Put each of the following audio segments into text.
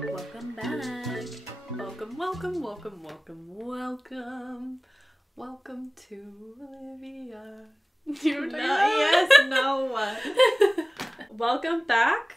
Welcome back. Welcome, welcome, welcome, welcome, welcome. Welcome to Olivia. You know what I'm talking about? yes, no. Welcome back.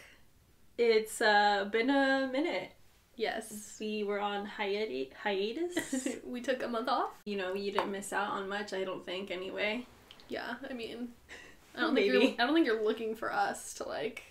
It's uh, been a minute. Yes. We were on hiati- hiatus. we took a month off. you know, you didn't miss out on much, I don't think, anyway. Yeah, I mean, I don't think you're. I don't think you're looking for us to like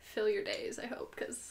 fill your days. I hope because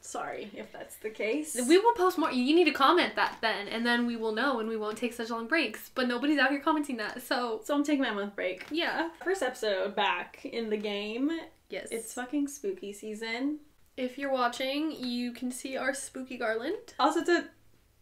Sorry if that's the case. we will post more. You need to comment that then, and then we will know, and we won't take such long breaks. But nobody's out here commenting that, so so I'm taking my month break. yeah. First episode back in the game. Yes. It's fucking spooky season. if you're watching, you can see our spooky garland. Also, it's a,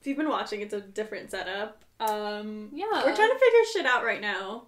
if you've been watching, it's a different setup. Um, Yeah. We're trying to figure shit out right now.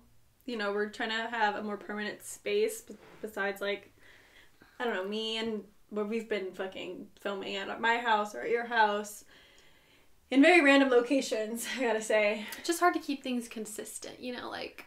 You know, we're trying to have a more permanent space b- besides, like, I don't know, me and where we've been fucking filming at my house or at your house in very random locations, I gotta say. It's just hard to keep things consistent, you know, like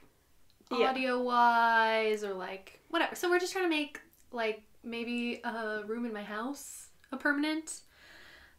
Yeah. audio wise or like whatever. So we're just trying to make like maybe a room in my house a permanent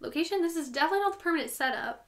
location. This is definitely not the permanent setup.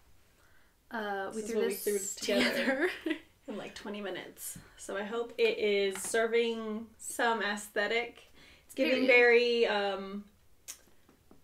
Uh, we This threw what we this threw together. together. In like 20 minutes. So I hope it is serving some aesthetic. It's giving very um,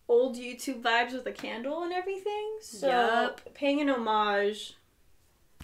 old YouTube vibes with a candle and everything. So Yup. paying an homage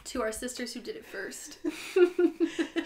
to our sisters who did it first.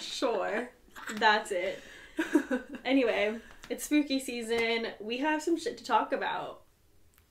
Sure. That's it. Anyway, it's spooky season. We have some shit to talk about.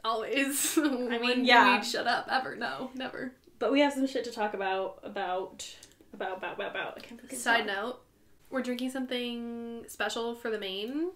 Always. I mean, yeah. we shut up? Ever? No, never. But we have some shit to talk about about about about about about. I can't Side note, we're drinking something special for the main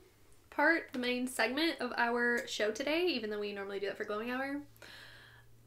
part, the main segment of our show today, even though we normally do that for glowing hour.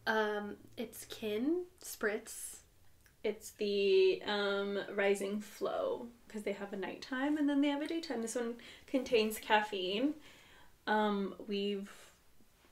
Um, it's kin spritz. It's the um, rising flow because they have a nighttime and then they have a daytime. This one contains caffeine. Um, we've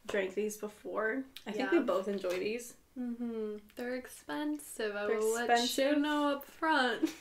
drank these before. I think we both enjoy these. Mm-hmm. They're expensive. I They're will let you know up front.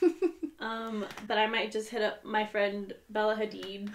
Um, but I might just hit up my friend Bella Hadid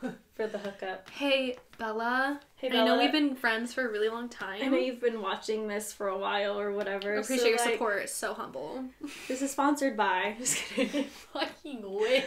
for the hookup. hey Bella, Hey Bella. I know we've been friends for a really long time. I know you've been watching this for a while or whatever. I appreciate so, your like, support. It's so humble. This is sponsored by. Just kidding. Fucking wish.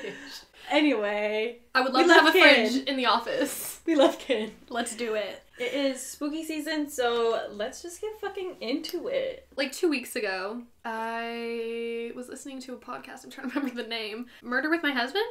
anyway, I would We love to have a love fridge in the office. we love Kin. Let's do it. It is spooky season, so let's just get fucking into it. like two weeks ago, I was listening to a podcast. I'm trying to remember the name. Murder with My Husband?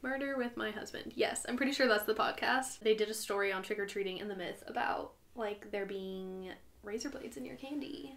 Murder with My Husband. Yes, I'm pretty sure that's the podcast. They did a story on trick or treating and the myth about like there being razor blades in your candy.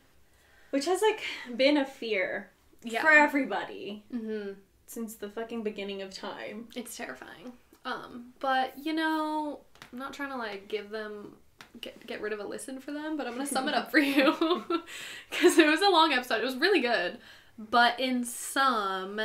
Which has like been a fear Yeah. for everybody hmm since the fucking beginning of time. It's terrifying. Um, but you know, I'm not trying to like give them get get rid of a listen for them, but I'm gonna sum it up for you because it was a long episode. It was really good, but in some,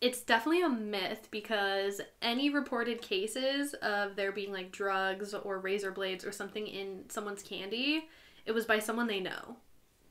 it's definitely a myth because any reported cases of there being like drugs or razor blades or something in someone's candy, it was by someone they know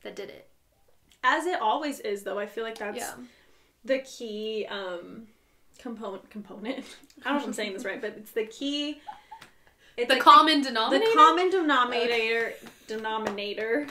that did it. As it always is though, I feel like that's yeah. the key um component component. I don't know if I'm saying this right, but it's the key it's The like common the, denominator. the common denominator denominator.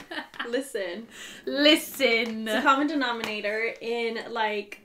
Listen. Listen. It's a common denominator in like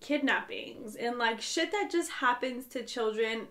kidnappings and like shit that just happens to children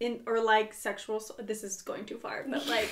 in or like sexual this is going too far but like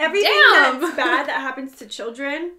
everything Damn. that's bad that happens to children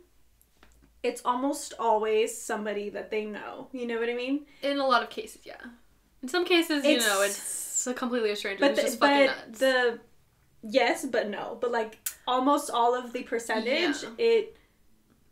it's almost always somebody that they know you know what i mean In a lot of cases, yeah. In some cases, you It's- know, it's a completely a stranger but the, just fucking but nuts. the yes but no but like almost all of the percentage Yeah. it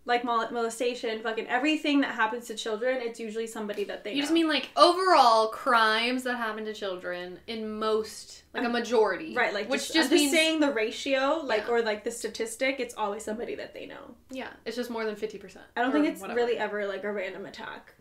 like mol- molestation fucking everything that happens to children it's usually somebody that they you know. just mean like overall crimes that happen to children in most, like a um, majority, right like Which just, just I'm means saying the ratio like Yeah. or like the statistic it's always somebody that they know yeah, it's just more than fifty percent. i don't think it's really ever like a random attack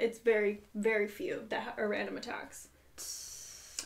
it's very very few that ha- are random attacks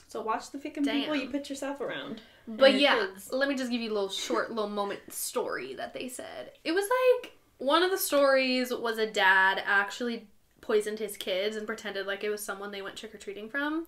so watch the fucking people you put yourself around But yeah, kids. let me just give you a little short little moment story that they said. It was like one of the stories was a dad actually poisoned his kids and pretended like it was someone they went trick or treating from.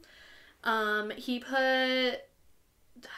Um, he put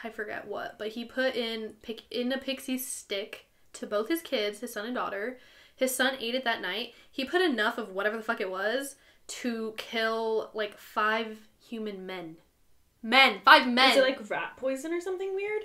I forget what, but he put in pick in a pixie stick to both his kids, his son and daughter. His son ate it that night. He put enough of whatever the fuck it was to kill like five human men. Men, five men. Is it like rat poison or something weird?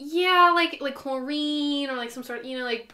yeah, like like chlorine or like some sort of you know like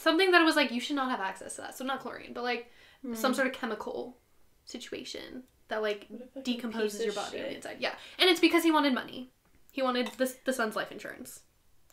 something that was like you should not have access to that. So not chlorine, but like Hmm. some sort of chemical situation that like What a fucking decomposes your body on the inside. Yeah, and it's because he wanted money. He wanted the the son's life insurance.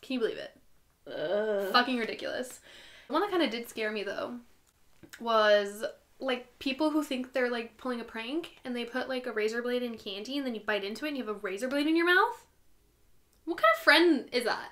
Can you believe it? Ugh. Fucking ridiculous. One that kind of did scare me though was like people who think they're like pulling a prank and they put like a razor blade in candy and then you bite into it and you have a razor blade in your mouth. What kind of friend is that?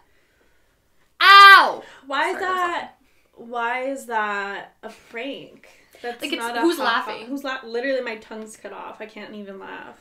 Ow! Why is Sorry, that that? Why is that a prank? That's Like, not who's laughing? Who's la- Literally, my tongue's cut off. I can't even laugh.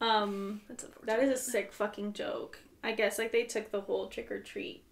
Um, That's that is a sick fucking joke. I guess like they took the whole trick or treat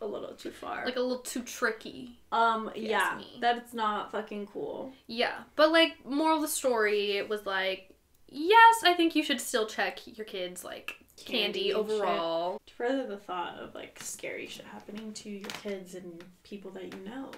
a little too far. like a little too tricky. um, yeah, that's not fucking cool. Yeah, but like moral of the story, it was like, yes, I think you should still check your kids like candy, Candy overall. To further the thought of like scary shit happening to your kids and people that you know,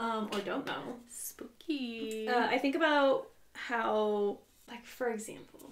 um, or don't know. Spooky. Uh, I think about how, like, for example,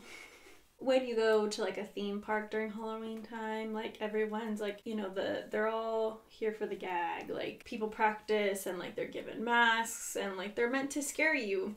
when you go to like a theme park during Halloween time, like everyone's like, you know, the they're all here for the gag. Like people practice and like they're given masks and like they're meant to scare you.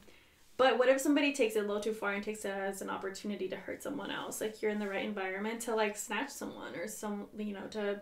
But what if somebody takes it a little too far and takes it as an opportunity to hurt someone else? Like you're in the right environment to like snatch someone or some, you know, to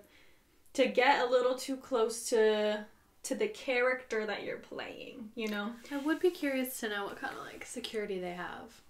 to get a little too close to to the character that you're playing, you know? I would be curious to know what kind of like security they have.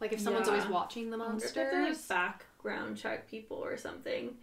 Like if someone's Yeah. always watching the wonder if they're, like, background check people or something.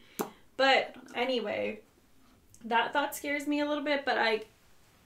But anyway, that thought scares me a little bit. But I,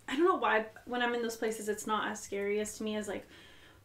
I don't know why. When I'm in those places, it's not as scary as to me as like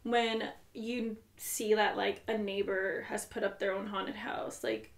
when you see that like a neighbor has put up their own haunted house. Like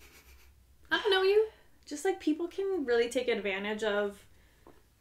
I don't know you. just like people can really take advantage of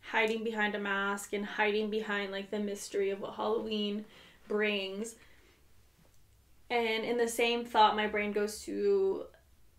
hiding behind a mask and hiding behind like the mystery of what Halloween brings. And in the same thought, my brain goes to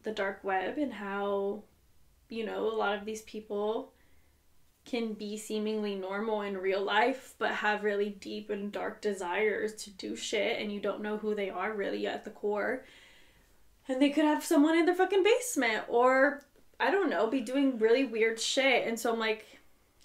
the dark web and how, you know, a lot of these people can be seemingly normal in real life, but have really deep and dark desires to do shit, and you don't know who they are really at the core. And they could have someone in their fucking basement, or I don't know, be doing really weird shit. And so I'm like,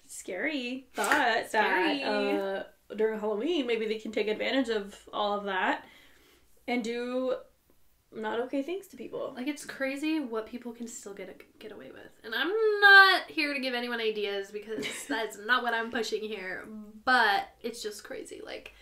scary thought Scary. that uh, during Halloween, maybe they can take advantage of all of that and do not okay things to people. Like it's crazy what people can still get get away with. And I'm not here to give anyone ideas because that's not what I'm pushing here. But it's just crazy. Like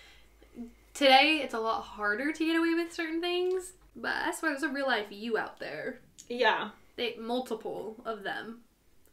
today, it's a lot harder to get away with certain things. But I swear, there's a real life you out there. Yeah. They multiple of them.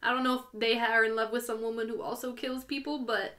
I don't know if they are in love with some woman who also kills people, but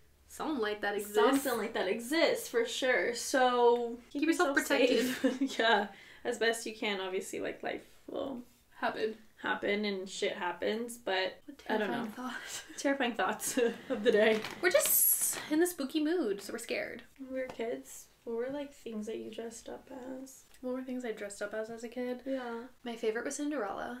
someone like that exists. Something like that exists for sure. So Keep yourself protected. yeah. As best you can, obviously, like life will Happen. happen and shit happens, but I don't know. thought. terrifying thoughts of the day. We're just in the spooky mood, so we're scared. When we were kids, what were like things that you dressed up as? What were things I dressed up as as a kid? Yeah. My favorite was Cinderella.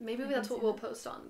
Maybe I that's what we'll that. post on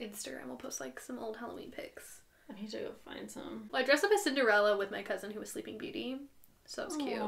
Instagram. We'll post like some old Halloween pics. I need to go find some. Well, I dressed up as Cinderella with my cousin who was Sleeping Beauty. So that was cute.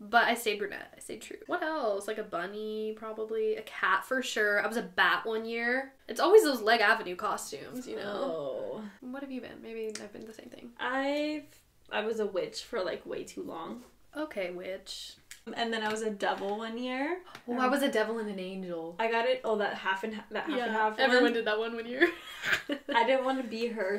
Aw. But I stayed brunette. I stayed true. What else? Like a bunny, probably. A cat for sure. I was a bat one year. It's always those Leg Avenue costumes, you know? Oh. What have you been? Maybe I've been the same thing. I've I was a witch for like way too long. Okay, witch. And then I was a devil one year. Oh, I was a devil and an angel. I got it. Oh, that half and that half and half. everyone one. did that one one year. I didn't want to be her,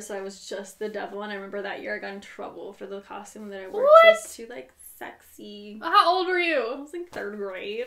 so I was just the devil. And I remember that year I got in trouble for the costume that I wore. What? Just too like sexy. How old were you? I was like third grade.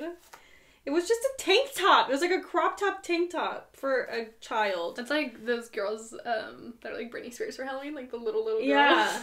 It was just a tank top. It was like a crop top tank top for a child. That's like those girls um that are like Britney Spears for Halloween, like the little little girls.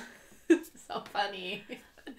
Yeah. so funny.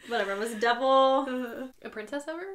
Whatever. I was a devil. a princess ever?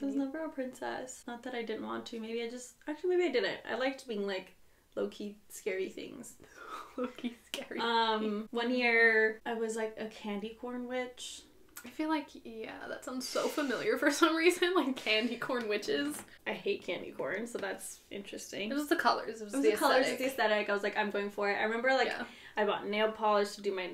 I was never a princess. Not that I didn't want to. Maybe I just actually maybe I didn't. I liked being like low key scary things. Loki scary. Um, one year I was like a candy corn witch. I feel like yeah, that sounds so familiar for some reason, like candy corn witches. I hate candy corn, so that's interesting. It was the colors. It was, It was the, the colors, aesthetic. the aesthetic. I was like, I'm going for it. I remember like yeah. I bought nail polish to do my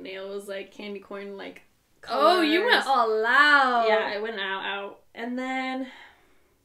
nails, like candy corn, like. Colors. Oh, you went all out. Yeah, I went out, out, and then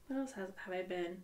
what else has have I been?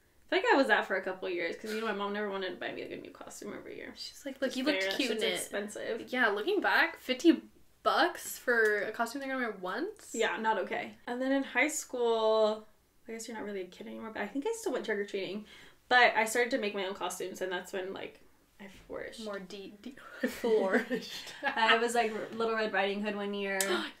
I think I was that for a couple years because you know my mom never wanted to buy me like a new costume every year. She's like, look, It's you looked cute in shit's it. Expensive. Yeah, looking back, fifty bucks for a costume they're gonna wear once. Yeah, not okay. And then in high school, I guess you're not really a kid anymore, but I think I still went trick or treating. But I started to make my own costumes, and that's when like I flourished. More deep, deep flourished. I was like Little Red Riding Hood one year.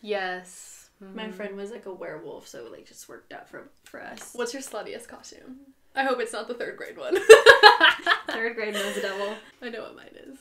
yes. My Mhm. friend was like a werewolf, so it like just worked out for for us. What's your sluttiest costume? I hope it's not the third grade one. Third grade was a devil. I know what mine is.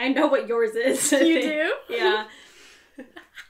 I know what yours is. You do? Yeah.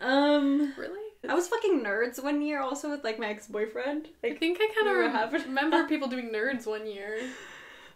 Um, Really? I was fucking nerds one year also with like my ex boyfriend. I think I kind of having- remember people doing nerds one year.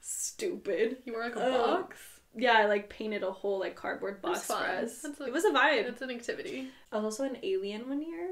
stupid. You wore like a Oh. box. Yeah, I like painted a whole like cardboard box for us. A- it was a vibe. It's an activity. I was also an alien one year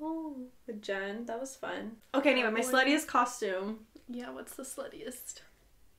Oh. with Jen. That was fun. Okay, anyway, my sluttiest costume. Yeah, what's the sluttiest?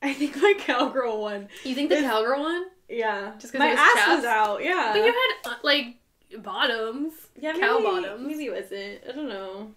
I think my cowgirl one. You think the cowgirl one? Yeah, Just 'cause my ass chaps? was out. Yeah, But you had uh, like bottoms. yeah, cow maybe, bottoms. Maybe it wasn't. I don't know.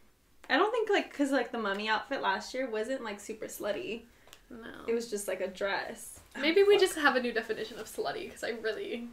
I don't think like because like the mummy outfit last year wasn't like super slutty. No. It was just like a dress. Maybe we Fuck. just have a new definition of slutty because I really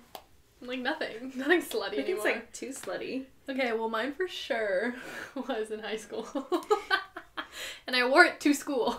like nothing. Nothing slutty I think anymore. it's like too slutty. Okay, well mine for sure was in high school. and I wore it to school.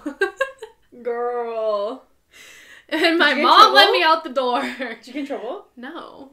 Girl, and my mom let me out the door. did you get in trouble? No.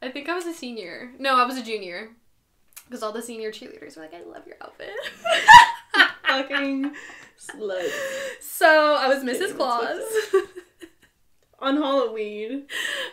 I think I was a senior. No, I was a junior. Because all the senior cheerleaders were like, I love your outfit. Fucking slut. so I was Mrs. Claus. On Halloween.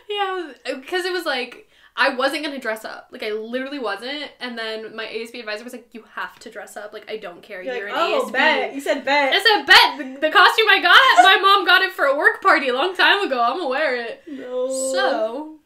yeah, because it was like, I wasn't going to dress up. Like, I literally wasn't. And then my ASB advisor was like, You have to dress up. Like, I don't care. You're You're, like, an oh, ASB. bet. You said bet. I said, bet. The, the costume I got, my mom got it for a work party a long time ago. I'm gonna wear it. No. So,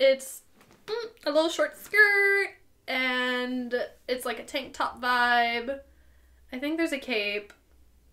it's mm, a little short skirt, and it's like a tank top vibe. I think there's a cape.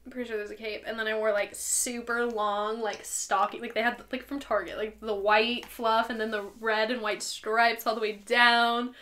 I'm pretty sure there's a cape. And then I wore like super long, like stocking. Like they had like from Target, like the white fluff and then the red and white stripes all the way down.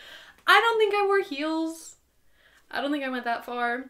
I don't think I wore heels. I don't think I went that far.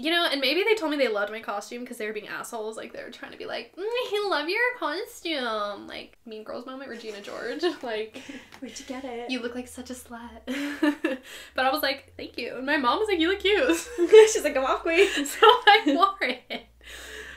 You know, and maybe they told me they loved my costume because they were being assholes. Like they were trying to be like, mm, "I love your costume," like Mean Girls moment, Regina George. like, Where'd you get it? you look like such a slut. but I was like, "Thank you," and my mom was like, "You look cute," She's like, come off, queen. so I wore it.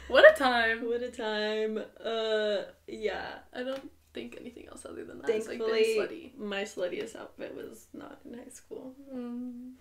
What a time! What a time. Uh, yeah. I don't think anything else other than that. has, like, Thankfully, my sluttiest outfit was not in high school. Mm.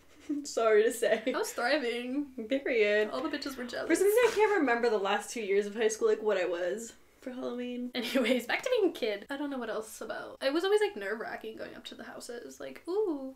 Sorry to say. I was thriving. Period. All the bitches were jealous. For some reason, I can't remember the last two years of high school, like what I was for Halloween. Anyways, back to being a kid. I don't know what else about. It was always like nerve wracking going up to the houses. Like, ooh.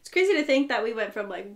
It's crazy to think that we went from like,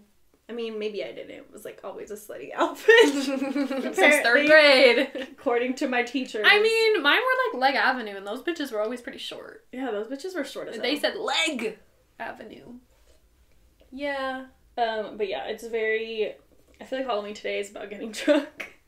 I mean, maybe I didn't. It was like always a slutty outfit, Since third grade. according to my teacher. I mean, mine were like Leg Avenue, and those bitches were always pretty short. yeah, those bitches were short as hell. They said Leg Avenue. Yeah. Um, but yeah, it's very. I feel like Halloween today is about getting drunk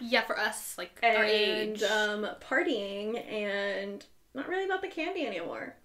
Yeah, for us, like our age. um, partying, and not really about the candy anymore.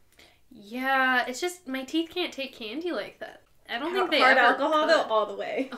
yeah, it's just my teeth can't take candy like that. I don't think they hard ever alcohol could. though all the way.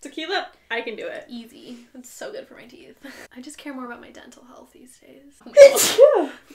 Tequila, I can do it. Easy. It's so good for my teeth. I just care more about my dental health these days.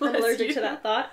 I'm allergic you. to that thought.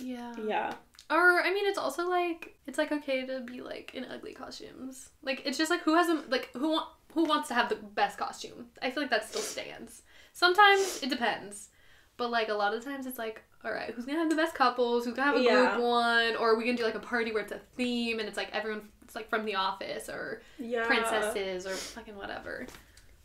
yeah. Yeah. Or I mean, it's also like it's like okay to be like in ugly costumes. Like it's just like who has a like who who wants to have the best costume. I feel like that still stands. Sometimes it depends, but like a lot of times it's like all right, who's gonna have the best couples? Who's gonna have a Yeah. group one? Or we can do like a party where it's a theme and it's like everyone. It's like from The Office or Yeah. princesses or fucking whatever.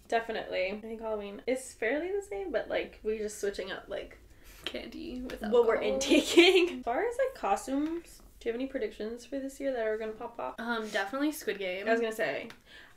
Definitely. I think Halloween is fairly the same, but like we're just switching up like Candy with what we're intaking. As far as like costumes, do you have any predictions for this year that are gonna pop up? Um, definitely Squid Game. I was gonna say,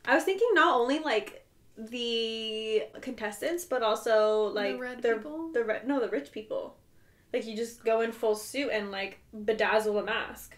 I was thinking not only like the contestants, but also like the red the people. the red no the rich people. Like you just go in full suit and like bedazzle a mask.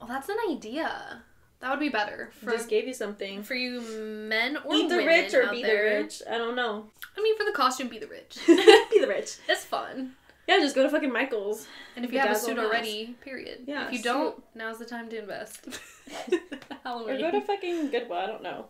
Well, that's an idea. That would be better for just gave you something. for you men or Eat the rich or be there. the rich. I don't know. I mean, for the costume, be the rich. be the rich. it's fun. Yeah, just go to fucking Michael's. And if you have a suit already, period. Yeah, If you suit. don't, now's the time to invest. Or go to fucking Goodwill. I don't know.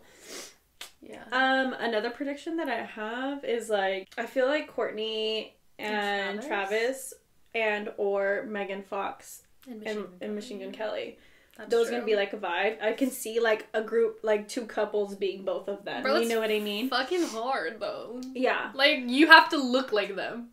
yeah. Um, another prediction that I have is like I feel like Kourtney and And Travis, Travis? and or Megan Fox And and, and Machine Gun Kelly. That's Those true. gonna be like a vibe. I can see like a group, like two couples being both of them. Bro, you know what I mean? fucking hard though. Yeah. Like you have to look like them,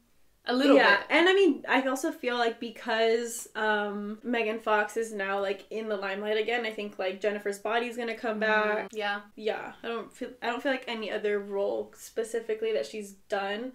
a little yeah, bit. and I mean, I also feel like because um Megan Fox is now like in the limelight again, I think like Jennifer's Body's gonna come back. Yeah. Yeah, I don't feel I don't feel like any other role specifically that she's done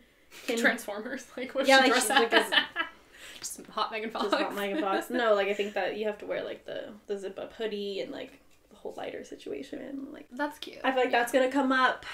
can Transformers, like what Yeah, she like, dress like as. Just hot Megan Fox. just not Megan Fox. No, like I think that you have to wear like the the zip up hoodie and like the whole lighter situation. Like That's cute. I feel like Yeah. that's gonna come up.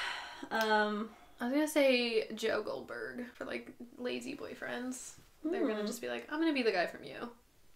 Um, I was gonna say Joe Goldberg for like lazy boyfriends. They're hmm, gonna just be like, I'm gonna be the guy from you.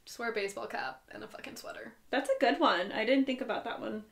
Just wear a baseball cap and a fucking sweater. that's a good one. I didn't think about that one.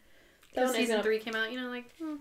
That Because season three came out, you know, like hmm,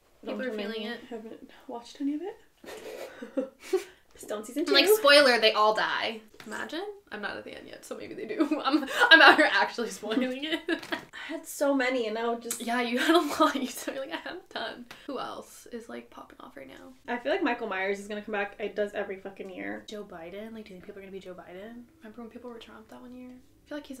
people are feeling it. Haven't watched any of it. Still in season two. Like spoiler, they all die. Imagine I'm not at the end yet, so maybe they do. I'm I'm out here actually spoiling it. I had so many, and now just yeah, you had a lot. You said like I have a ton. Who else is like popping off right now? I feel like Michael Myers is gonna come back. It does every fucking year. Joe Biden. Like, do you think people are gonna be Joe Biden? Remember when people were Trump that one year? I feel like he's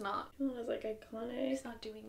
not. I was like iconic. He's not doing.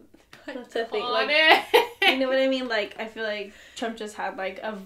That's the thing, like- Iconic. you know what I mean? Like I feel like Trump just had like a.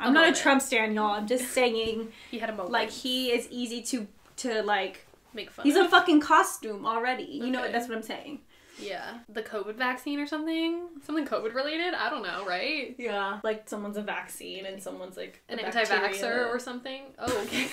I'm not a Trump stan, y'all. I'm just saying, he had a moment. like he is easy to to like. make fun. He's of. a fucking costume already. You know Okay. that's what I'm saying. Yeah, the COVID vaccine or something, something COVID related. I don't know, right? Yeah. Like someone's a vaccine and someone's like An anti-vaxxer or something. Oh, okay.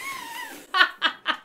Ah.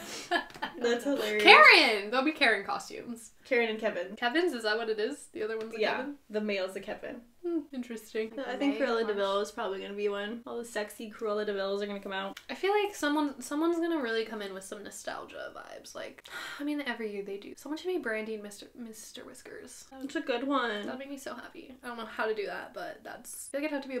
That's hilarious. Karen. There'll be Karen costumes. Karen and Kevin. Kevin's is that what it is? The other one's a Yeah, Kevin. the male's a Kevin. Hmm, interesting. I think Cruella de Vil is probably gonna be one. All the sexy Cruella de Vils are gonna come out. I feel like someone someone's gonna really come in with some nostalgia vibes. Like, I mean, every year they do. Someone should be Brandy and Mr. Mr. Whiskers. That would, It's a good one. that'd make me so happy. I don't know how to do that, but that's. I feel like I'd have to be a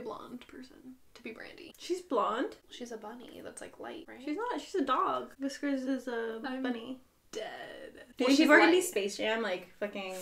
blonde person to be Brandy. She's blonde. She's a bunny that's like light, right? She's not. She's a dog. Whiskers is a I'm- bunny. Dead. Do you think she's we're gonna be. Space Jam? Like fucking.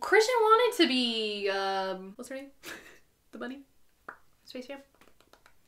Christian wanted to be um what's her name? the bunny? Space Jam?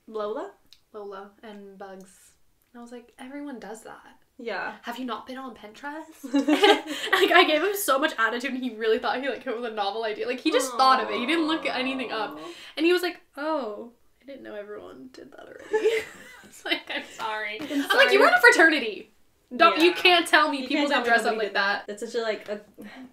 Lola? Lola and Bugs. And I was like, everyone does that. Yeah. Have you not been on Pinterest? like I gave him so much attitude and he really thought he like came up with a novel idea. Like he just thought of it. He didn't look anything up. And he was like, Oh, I didn't know everyone did that already. it's like, I'm sorry. I'm I'm, like, you were in a fraternity. Don't you can't tell me You people can't tell didn't me dress up like that. That's such a like a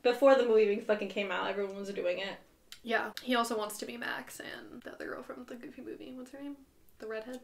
before the movie even fucking came out, everyone was doing it. Yeah. He also wants to be Max and the other girl from the Goofy movie. What's her name? The redhead?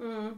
Mm.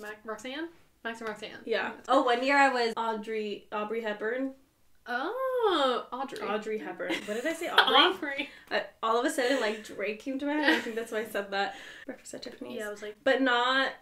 Mac Roxanne? Max and Roxanne. Yeah. Oh, one year I was Audrey Aubrey Hepburn. Oh, Audrey. Audrey Hepburn. What did I say? Aubrey. Audrey. I, all of a sudden, like Drake came to my head. I think that's why I said that. Breakfast at Tiffany's. Yeah, I was like, But not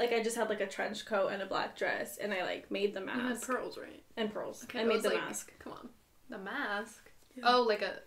like I just had like a trench coat and a black dress, and I like made the you had pearls, right? and pearls. Okay, I made the like- mask Come on. The mask? Yeah. Oh, like a.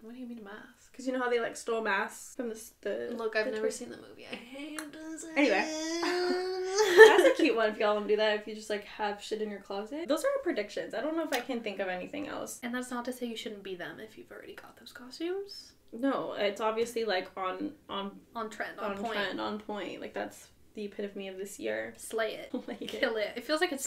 What do you mean a mask? because you know how they like stole masks from the the. Look, I've the never twist- seen the movie. I hate this. Anyway. That's a cute one if y'all want to do that. If you just like have shit in your closet. Those are our predictions. I don't know if I can think of anything else. And that's not to say you shouldn't be them if you've already got those costumes. No, it's obviously like on on On trend, on, on, point. trend, on point. Like that's the epitome of this year. Slay it. Like. Kill it. It feels like it's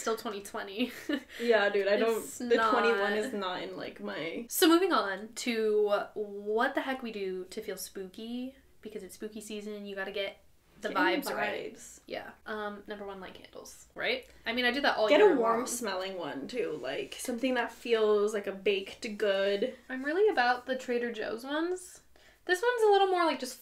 still 2020. Yeah, dude. I don't. It's The twenty one is not in like my. so moving on to what the heck we do to feel spooky because it's spooky season. You got to get the vibes, right. vibes. Yeah. Um. Number one, light candles. Right. I mean, I do that all Get a warm long. smelling one too, like something that feels like a baked good. I'm really about the Trader Joe's ones. This one's a little more like just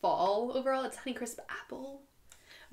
fall overall. It's Honeycrisp apple,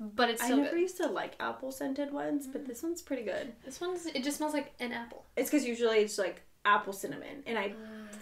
but it's I never good. used to like apple scented ones, but this one's pretty good. This one's it just smells like an apple. It's because usually it's like apple cinnamon, and I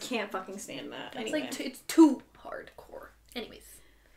can't fucking stand that. It's anyway. like t- it's too hardcore. Anyways,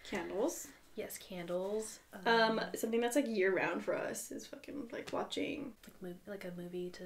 Candles. yes, candles. Um, something that's like year round for us is fucking like watching. like mov- like a movie to.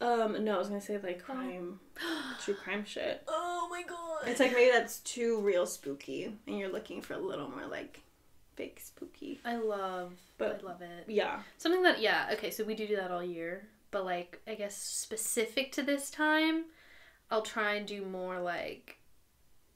Um, no, I was gonna say like crime, true crime shit. Oh my god! It's like maybe that's too real spooky, and you're looking for a little more like fake spooky. I love, But- I love it. Yeah. Something that yeah, okay, so we do do that all year, but like I guess specific to this time, I'll try and do more like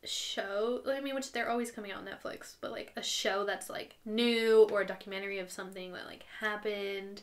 show. I mean, which they're always coming out on Netflix, but like a show that's like new or a documentary of something that like happened,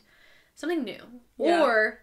something new, Yeah. or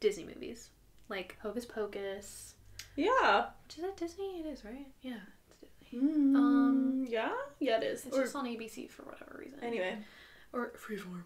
Disney movies like Hocus Pocus. Yeah. which Is that Disney? It is, right? Yeah, it's Disney. Um. Um, Yeah. Yeah, it is. It's Or- just on ABC for whatever reason. anyway. or Freeform.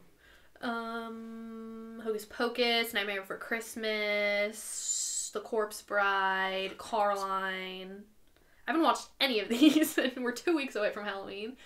Um, Hocus Pocus, Nightmare Before Christmas, The Corpse Bride, Coraline. I haven't watched any of these, and we're two weeks away from Halloween.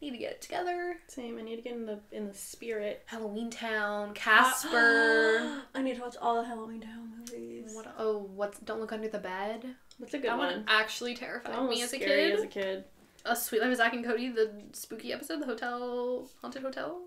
Need to get it together. Same. I need to get in the in the spirit. Halloween Town, Casper. I need to watch all the Halloween Town movies. what? Oh, what's Don't Look Under the Bed? What's a good that one? one actually terrified That one was me as a scary kid. As a kid. a Sweet Life of Zack and Cody, the spooky episode, the hotel haunted hotel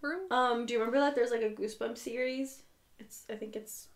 room. Um, do you remember that there's like a Goosebump series? It's I think it's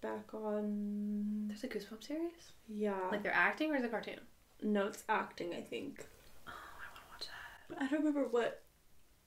back on There's a Goosebump series. yeah. Like they're acting or is it a cartoon? no, it's acting. I think. Oh, I want to watch that. I don't remember what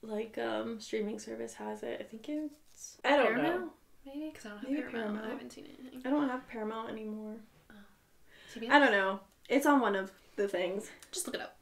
like um streaming service has it. I think it's I don't Paramount? know. Maybe because I don't have Maybe Paramount. Paramount. I haven't seen anything. I don't have Paramount anymore. CBS? I don't know. It's on one of the things. Just look it up.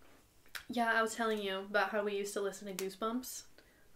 Yeah, I was telling you about how we used to listen to Goosebumps.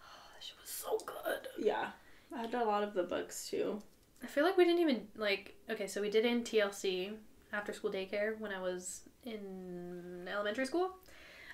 Oh, that shit was so good. Yeah. I had a lot of the books too. I feel like we didn't even like. Okay, so we did in TLC after school daycare when I was in elementary school.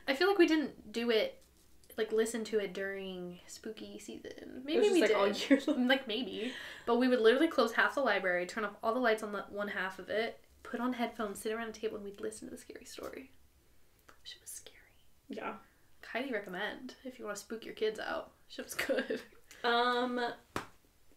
I feel like we didn't do it like listen to it during spooky season. Maybe it was just we like did. all year long. like maybe, but we would literally close half the library, turn off all the lights on the one half of it, put on headphones, sit around a table, and we'd listen to the scary story. Shit was scary. Yeah. Highly recommend if you want to spook your kids out. Shit was good. Um,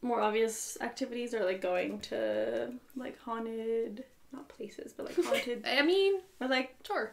more obvious activities are like going to like haunted, not places, but like haunted, I mean, or like sure.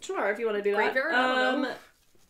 sure if you want to do that. Graveyard? I Um, know.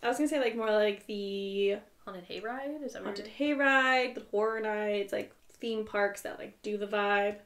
I was gonna say like more like the Haunted hayride is that haunted hayride, the horror nights, like theme parks that like do the vibe.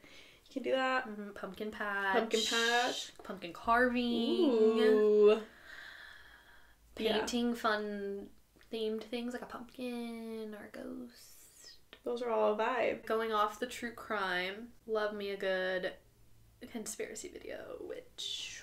Can do that. Mhm, Pumpkin patch. Pumpkin patch. Pumpkin carving. Ooh. Yeah. Painting fun themed things like a pumpkin or a ghost. Those are all a vibe. Going off the true crime, love me a good conspiracy video, which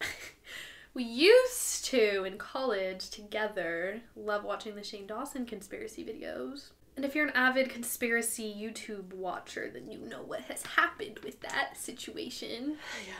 we used to in college together. Love watching the Shane Dawson conspiracy videos. And if you're an avid conspiracy YouTube watcher, then you know what has happened with that situation. Yeah.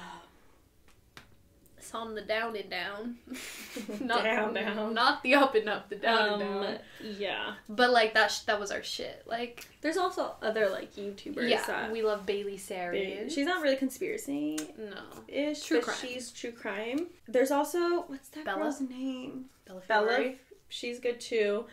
It's on the down and down. not, Down, down. Not the up and up, the down um, and down. yeah. But like that, sh- that was our shit. Like, There's also other like YouTubers. yeah, we love Bailey Sarian. She's not really conspiracy no ish, True but crime. she's true crime. There's also what's that Bella? girl's name? Bella. Bella. She's good too.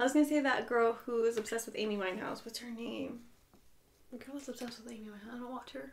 I was gonna say that girl who is obsessed with Amy Winehouse. What's her name? The girl that's obsessed with Amy. Winehouse. I don't watch her.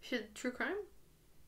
She true crime.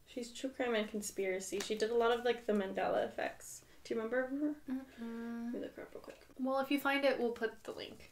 She's true crime and conspiracy. She did a lot of like the Mandela effects. Do you remember her? Mm-mm. Let me look her up real quick. Well, if you find it, we'll put the link.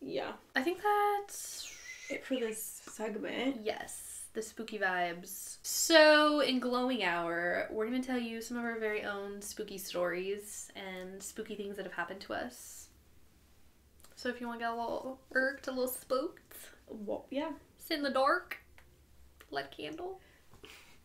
Yeah. I think that's It for this segment. yes, the spooky vibes. So in glowing hour, we're gonna tell you some of our very own spooky stories and spooky things that have happened to us. So if you want to get a little irked, a little spooked, Well, yeah. sit in the dark, light a candle,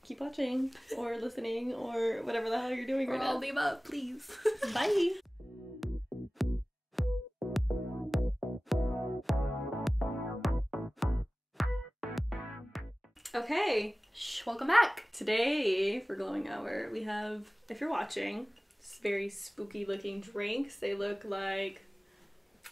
Keep watching or listening or whatever the hell you're doing or right all now. the above, please. Bye. Okay, Shh, welcome back. today for Glowing Hour, we have, if you're watching, very spooky looking drinks. They look like,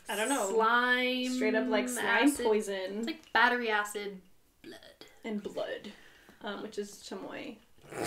I don't know, Slime. straight up like slime acid. poison It's like battery acid blood. and blood, um, which is chamoy,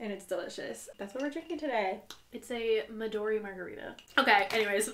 and it's delicious. That's what we're drinking today. It's a Midori margarita. Okay, anyways.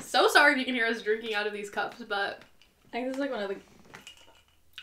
so sorry if you can hear us drinking out of these cups, but I think this is like one of the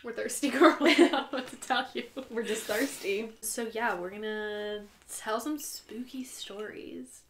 We're thirsty, girl. I don't know what to tell you. We're just thirsty. So yeah, we're gonna tell some spooky stories.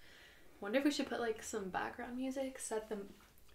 Wonder if we should put like some background music, set the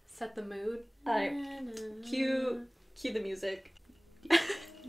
set the mood. Alright. Cue cue the music.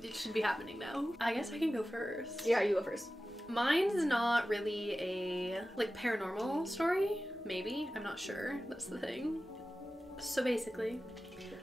It should be happening now. I guess I can go first. Yeah, you go first. Mine's not really a like paranormal story. Maybe I'm not sure. That's the thing. So basically,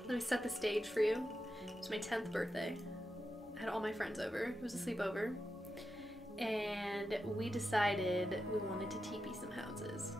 let me set the stage for you. It was my tenth birthday. I had all my friends over. It was a sleepover, and we decided we wanted to teepee some houses.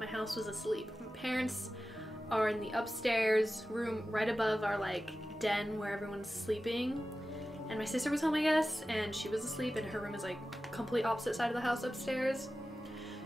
My house was asleep. My parents are in the upstairs room right above our like den where everyone's sleeping. And my sister was home, I guess, and she was asleep, and her room is like complete opposite side of the house upstairs.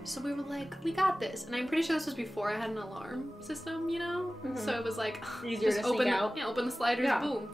So we were like, we got this. And I'm pretty sure this was before I had an alarm system, you know? Mhm. So it was like, Easier just to sneak open, out. Yeah, open the sliders, Yeah. boom.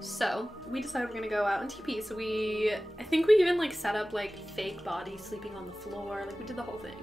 So we decided we're gonna go out and TP. So we, I think we even like set up like fake bodies sleeping on the floor. Like we did the whole thing.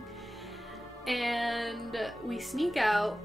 And we sneak out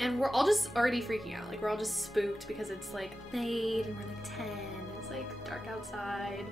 and we're all just already freaking out. Like we're all just spooked because it's like late and we're like 10. It's like dark outside.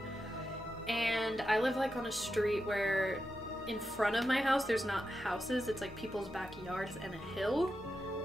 And I live like on a street where in front of my house there's not houses, it's like people's backyards and a hill.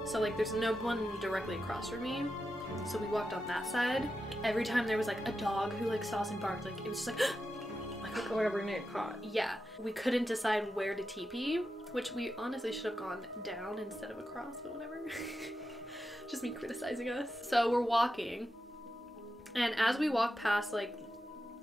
So like there's no one directly across from me. So we walked on that side. Every time there was like a dog who like saw us and barked, like it was just like Like whatever we're gonna get caught. yeah, we couldn't decide where to TP, which we honestly should have gone down instead of across, but whatever. Just me criticizing us. So we're walking, and as we walk past like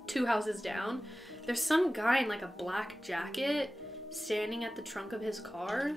two houses down, there's some guy in like a black jacket standing at the trunk of his car.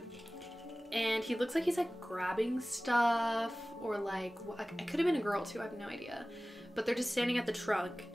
And he looks like he's like grabbing stuff, or like, it could have been a girl too, I have no idea. But they're just standing at the trunk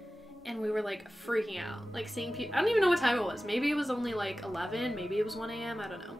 and we were like freaking out like seeing people i don't even know what time it was. Maybe it was only like 11 maybe it was 1 a.m i don't know.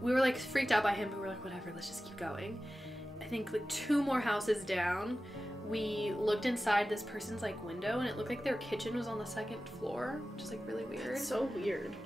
We were like freaked out by him but we were like whatever let's just keep going. I think like two more houses down we looked inside this person's like window and it looked like their kitchen was on the second floor which is like really weird. It's so weird.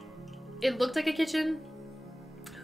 it looked like a kitchen.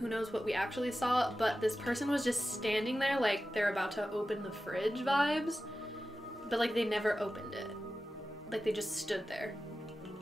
Who knows what we actually saw but this person was just standing there like they're about to open the fridge vibes but like they never opened it like they just stood there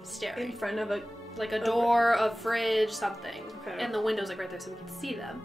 staring In front of a like a Over- door, a fridge, something. Okay. And the window's like right there so we could see them.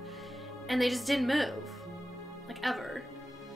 And they just didn't move. Like ever.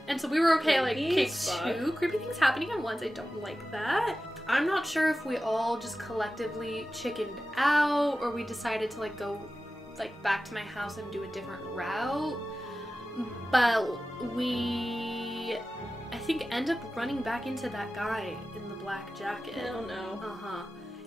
And so we were okay, like, okay, two creepy things happening at once. I don't like that. I'm not sure if we all just collectively chickened out or we decided to like go like back to my house and do a different route. But we I think end up running back into that guy in the black jacket. Hell no. Uh huh.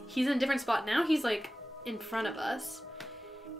He's in a different spot now. He's like in front of us,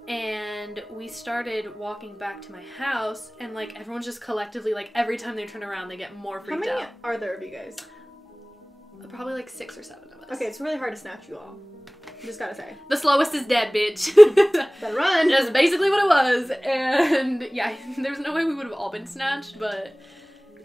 and we started walking back to my house, and like everyone's just collectively like every time they turn around, they get more freaked How many out. are there of you guys? Probably like six or seven of us. Okay, it's really hard to snatch you all. Just gotta say. The slowest is dead, bitch. Better run. That's basically what it was. And yeah, there's no way we would have all been snatched, but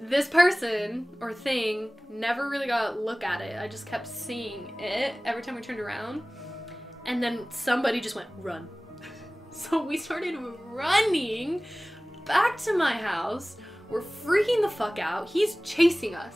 this person or thing never really got a look at it. I just kept seeing it every time we turned around. And then somebody just went, run. So we started running back to my house. We're freaking the fuck out. He's chasing us.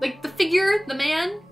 Like the figure, the man,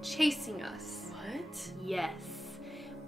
chasing us. What? Yes.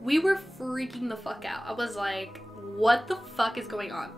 We were freaking the fuck out. I was like, what the fuck is going on?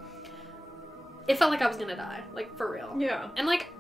It felt like I was gonna die. Like, for real. Yeah. And like,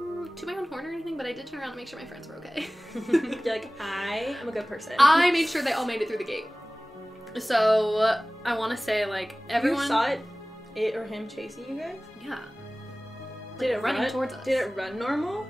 mm, to my own horn or anything, but I did turn around to make sure my friends were okay. You're like, I am a good person. I made sure they all made it through the gate. So, I wanna say, like, everyone. You saw it, it or him chasing you guys? Yeah. Did it running run? towards us? Did it run normal?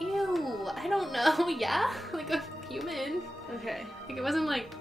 Ew, I don't know. Yeah, like a human. Okay. Like, it wasn't like.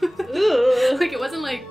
Like, it wasn't like.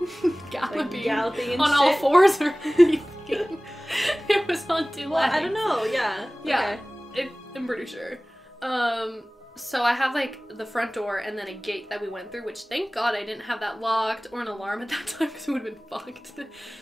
like galloping. galloping and on all fours or anything. it was on two Well, legs. I don't know. Yeah. Yeah. Okay. It, I'm pretty sure. Um, so I have like the front door and then a gate that we went through, which thank God I didn't have that locked or an alarm at that time because it would have been fucked.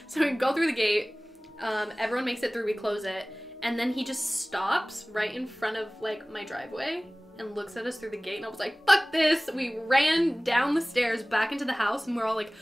so we go through the gate. Um, everyone makes it through. We close it, and then he just stops right in front of like my driveway and looks at us through the gate. And I was like, "Fuck this!" We ran down the stairs back into the house, and we're all like,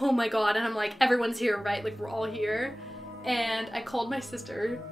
"Oh my god!" And I'm like, "Everyone's here, right? Like we're all here." And I called my sister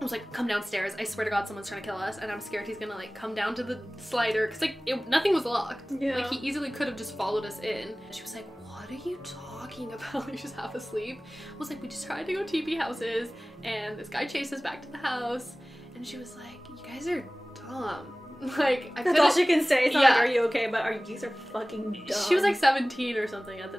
I was like, come downstairs. I swear to God, someone's trying to kill us, and I'm scared he's gonna like come down to the slider because like it, nothing was locked. Yeah. Like he easily could have just followed us in. She was like, what are you talking about? She's half asleep. I was like, we just tried to go TP houses, and this guy chased us back to the house, and she was like, you guys are dumb. Like I That's all she can say. It's not Yeah. like, are you okay? But are you are fucking dumb. She was like 17 or something at the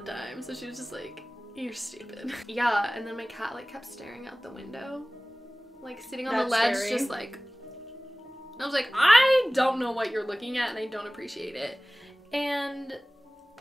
time, so she was just like, You're stupid. Yeah, and then my cat like kept staring out the window, like sitting on the ledge, scary. just like. I was like, I don't know what you're looking at, and I don't appreciate it. And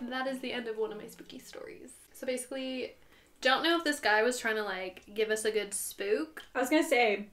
that is the end of one of my spooky stories. So basically, don't know if this guy was trying to like give us a good spook I was gonna say,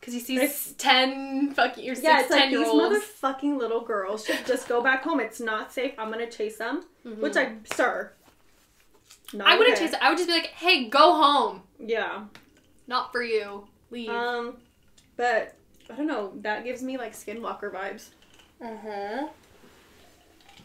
because he sees It's- ten fucking or six yeah, it's like these motherfucking little girls should just go back home. It's not safe. I'm gonna chase them. Which I, sir, not Mm-hmm. I wouldn't okay. chase it. I would just be like, Hey, go home. Yeah. Not for you. Leave. Um, but I don't know. That gives me like Skinwalker vibes. uh-huh.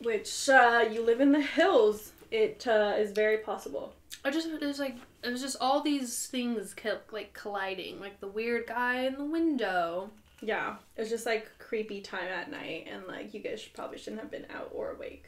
Which uh, you live in the hills. It uh, is very possible. I just was like it was just all these things like colliding, like the weird guy in the window. Yeah, it was just like creepy time at night, and like you guys should, probably shouldn't have been out or awake.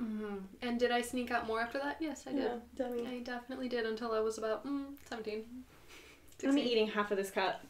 Mm-hmm. And did I sneak out more after that? Yes, I did. Yeah, dummy. I definitely did until I was about mm, 17. I'm eating half of this cup,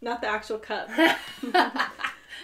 not the actual cup.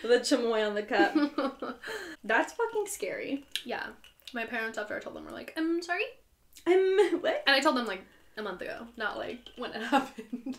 the chamoy on the cup. That's fucking scary. yeah. My parents, after I told them, were like, I'm sorry? I'm what? And I told them like a month ago, not like when it happened.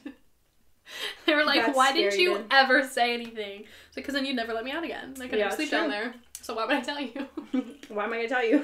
they were like, That's why didn't you ever say anything? It's like, because then you'd never let me out again. I couldn't Yeah, sleep sure. down there. So why would I tell you? Why am I gonna tell you?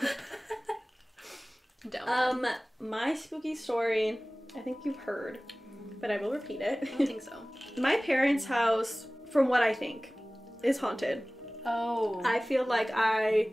Um, my spooky story. I think you've heard, but I will repeat I don't it. think so. my parents' house, from what I think, is haunted. Oh. I feel like I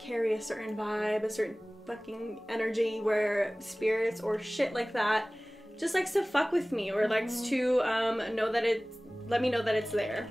carry a certain vibe, a certain fucking energy where spirits or shit like that just likes to fuck with me or likes to um, know that it let me know that it's there.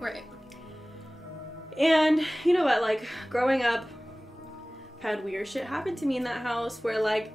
right. And you know what, like growing up, had weird shit happen to me in that house where like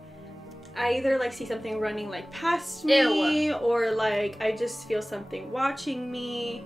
I either like see something running like past me or like I just feel something watching me.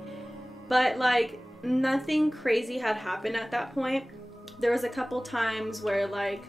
But like nothing crazy had happened at that point. There was a couple times where like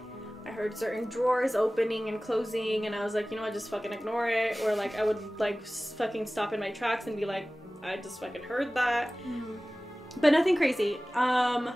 I heard certain drawers opening and closing and I was like, you know what, just fucking ignore it or like I would like fucking stop in my tracks and be like, I just fucking heard that but nothing crazy. Um,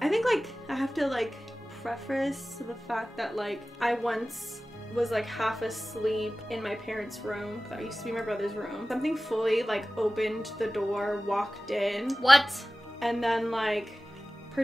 I think like I have to like preface the fact that like I once was like half asleep in my parents' room. That used to be my brother's room. Something fully like opened the door, walked in, What? and then like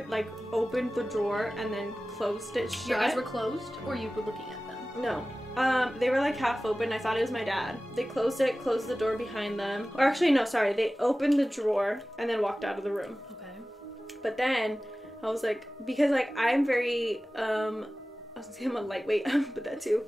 like opened the drawer and then closed it shut. Your eyes were closed, or you were looking at them? No. Um, they were like half open. I thought it was my dad. They closed it, closed the door behind them. Or actually, no, sorry. They opened the drawer and then walked out of the room. Okay. But then I was like, because like I'm very, um, I was gonna say I'm a lightweight, but that too.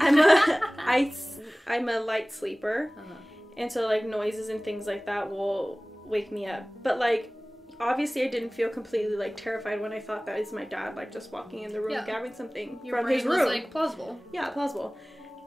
I'm a, I, I'm a light sleeper, Uh-huh. and so like noises and things like that will wake me up. But like, obviously, I didn't feel completely like terrified when I thought that is my dad, like just walking in the room, Yeah. grabbing something Your from brain his was room. like plausible. Yeah, plausible.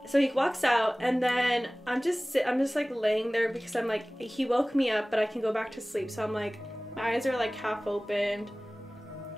So he walks out, and then I'm just sit- I'm just like laying there because I'm like he woke me up, but I can go back to sleep. So I'm like my eyes are like half opened,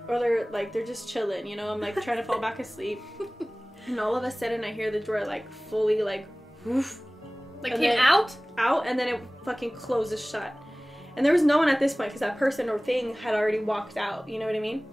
or they're like they're just chilling. You know, I'm like trying to fall back asleep, and all of a sudden I hear the door like fully like woof Like came out. out, and then it fucking closes shut. And there was no one at this point because that person or thing had already walked out. You know what I mean?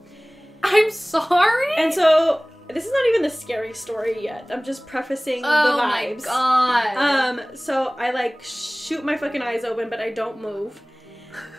I'm sorry. And so this is not even the scary story yet. I'm just prefacing oh the vibes. Oh my god. Um, so I like shoot my fucking eyes open, but I don't move.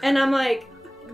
And I'm like,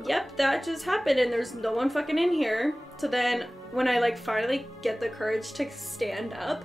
yep, that just happened, and there's no one fucking in here. So then when I like finally get the courage to stand up,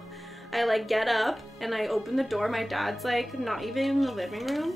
I like get up and I open the door. My dad's like not even in the living room.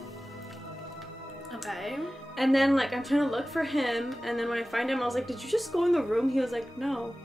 Okay. And then like I'm trying to look for him, and then when I find him, I was like, "Did you just go in the room?" He was like, "No."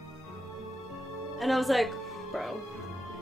And I was like, "Bro."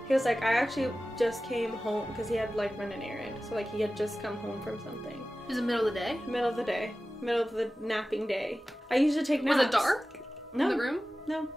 He was like, "I actually just came home because he had like run an errand, so like he had just come home from something, It was the middle of the day. middle of the day, middle of the napping day. I usually take naps. Was it dark No, in the room? no,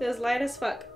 it was light as fuck.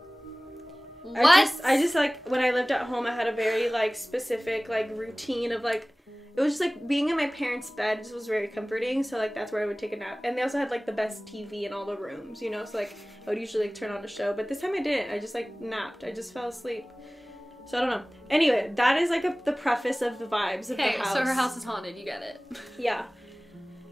What? I just, I just like when I lived at home, I had a very like specific like routine of like it was just like being in my parents' bed just was very comforting. So like that's where I would take a nap. And they also had like the best TV in all the rooms, you know. So like I would usually like turn on a show, but this time I didn't. I just like napped. I just fell asleep. So I don't know. Anyway, that is like a, the preface of the vibes of the house. so her house is haunted. You get it. Yeah.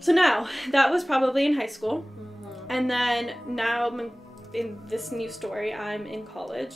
So now that was probably in high school, Mm-hmm. and then now I'm in, in this new story. I'm in college.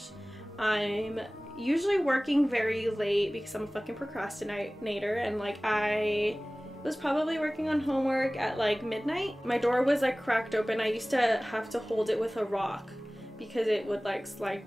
I'm usually working very late because I'm a fucking procrastinator, and like I was probably working on homework at like midnight. My door was like cracked open. I used to have to hold it with a rock because it would like slide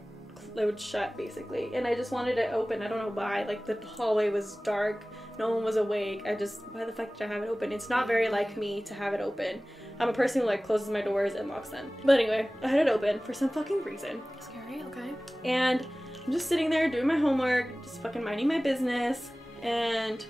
it would shut basically and i just wanted it open i don't know why like the hallway was dark no one was awake i just why the fuck did i have it open it's not very like me to have it open i'm a person who like closes my doors and locks them but anyway i had it open for some fucking reason Scary. Okay. and i'm just sitting there doing my homework just fucking minding my business and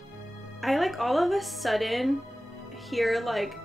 i like all of a sudden hear like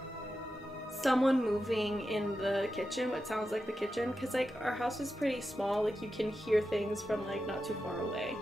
someone moving in the kitchen what sounds like the kitchen because like our house is pretty small like you can hear things from like not too far away.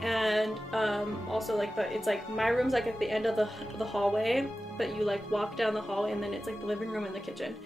And um also like the it's like my room's like at the end of the the hallway but you like walk down the hallway and then it's like the living room and the kitchen.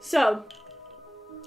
So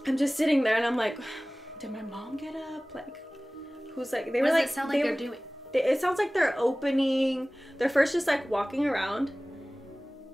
i'm just sitting there and i'm like did my mom get up like who's like they What were does like it sound they like they're doing? they- it sounds like they're opening they're first just like walking around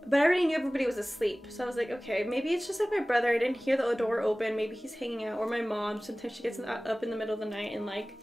but I already knew everybody was asleep. So I was like, okay, maybe it's just like my brother. I didn't hear the door open. Maybe he's hanging out. Or my mom. Sometimes she gets in- up in the middle of the night and like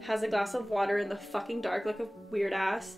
has a glass of water in the fucking dark like a weird ass.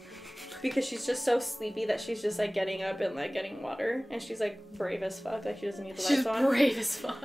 Because she's just so sleepy that she's just like getting up and like getting water. And she's like brave as fuck. Like she doesn't need the lights She's on. brave as fuck.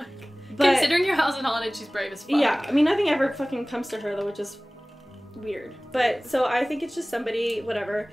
But Considering your house is haunted, she's brave as fuck. yeah, I mean, nothing ever fucking comes to her though, which is weird. But so I think it's just somebody, whatever.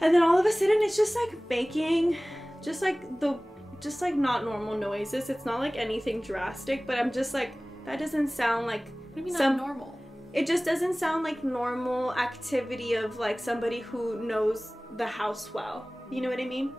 And then all of a sudden, it's just like making, just like the, just like not normal noises. It's not like anything drastic, but I'm just like, that doesn't sound like, What do you mean Some- not normal? It just doesn't sound like normal activity of like somebody who knows the house well. You know what I mean?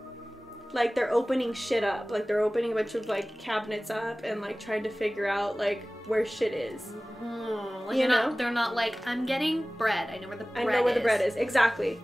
Like they're opening shit up. Like they're opening a bunch of like cabinets up and like trying to figure out like where shit is. Hmm, like You know? not, they're not like I'm getting bread. I know where the bread I know where is. the bread is. Exactly.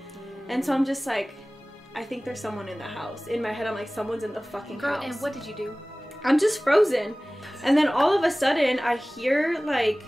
And so I'm just like, I think there's someone in the house. In my head, I'm like, someone's in the fucking Girl, house. and what did you do? I'm just frozen. And then all of a sudden, I hear like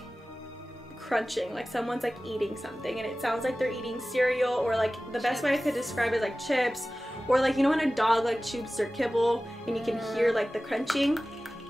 crunching, like someone's like eating something, and it sounds like they're eating cereal, or like the best way I could describe it is like chips, or like you know when a dog like chews their kibble and you can mm-hmm. hear like the crunching.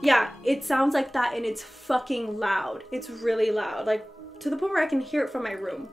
Yeah, it sounds like that, and it's fucking loud. It's really loud, like to the point where I can hear it from my room.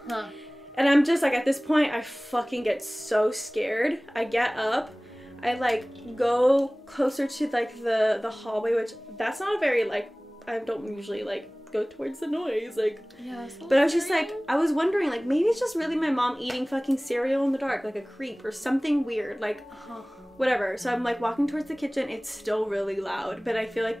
Huh. And I'm just like at this point I fucking get so scared. I get up. I like go closer to like the the hallway which that's not a very like I don't usually like go towards the noise like Yeah. but I was just like I was wondering like maybe it's just really my mom eating fucking cereal in the dark like a creep or something weird like Huh. whatever. So I'm like walking towards the kitchen. It's still really loud, but I feel like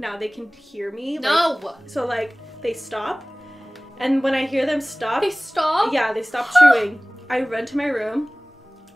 now they can hear me. like- No. So like they stop. And when I hear them stop, They stop. yeah, they stop chewing. I run to my room,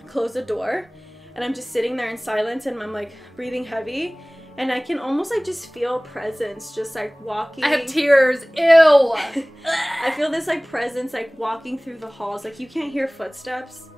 close the door, and I'm just sitting there in silence and I'm like breathing heavy. And I can almost like just feel presence just like walking. I have tears. Ew. I feel this like presence like walking through the halls. Like you can't hear footsteps,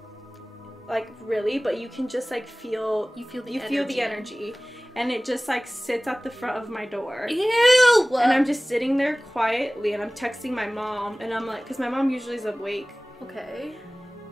like really, but you can just like feel you feel the you energy. feel the energy, and it just like sits at the front of my door. Ew. And I'm just sitting there quietly, and I'm texting my mom, and I'm like, because my mom usually is awake, okay.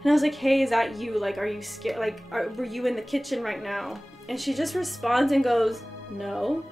and I was like, "Hey, is that you? Like, are you scared? Like, are, were you in the kitchen right now?" And she just responds and goes, "No,"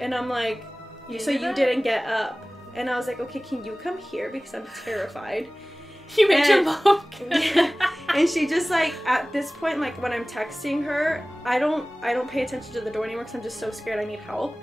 and I'm like, You "So you that? didn't get up?" And I was like, "Okay, can you come here because I'm terrified." You made your And- mom. Yeah. and she just like at this point, like when I'm texting her, I don't I don't pay attention to the door anymore because I'm just so scared I need help.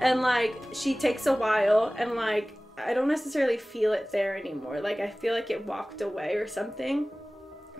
And like she takes a while, and like I don't necessarily feel it there anymore. Like I feel like it walked away or something.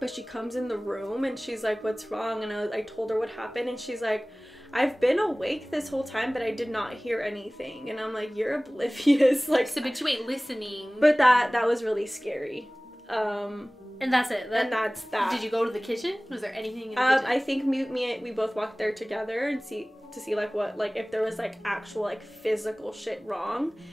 But she comes in the room and she's like, "What's wrong?" And I, I told her what happened, and she's like, "I've been awake this whole time, but I did not hear anything." And I'm like, "You're oblivious." Like, so, ain't listening. but that that was really scary. Um, and that's it. That, and that's that. Did you go to the kitchen? Was there anything in the Um, kitchen? I think me, me, we both walked there together and see to see like what like if there was like actual like physical shit wrong.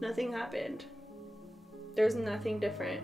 Nothing happened. There's nothing different.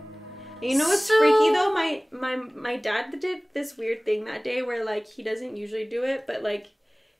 You know what's So- freaky though? My my my dad did this weird thing that day where like he doesn't usually do it, but like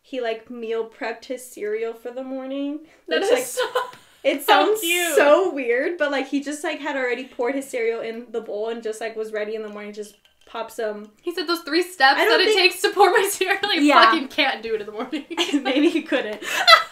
he like meal prepped his cereal for the morning. That which, is like so. it sounds cute. so weird, but like he just like had already poured his cereal in the bowl and just like was ready in the morning. Just pop some. He said those three steps that it takes to pour my cereal. He Yeah. fucking can't do it in the morning. maybe he couldn't,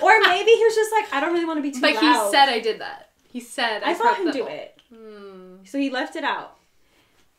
or maybe he was just like I don't really want to be too but loud. he said I did that. He said I, I saw him do bowl. it, Hmm. so he left it out.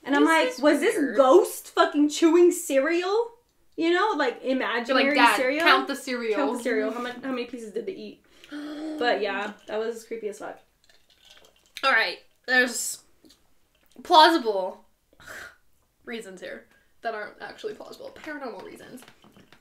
And This I'm like, was this ghost fucking chewing cereal? You know, like imaginary like, cereal. count the cereal. Count the cereal. How, much, how many pieces did they eat? But yeah, that was creepy as fuck. All right, there's plausible reasons here that aren't actually plausible. Paranormal reasons.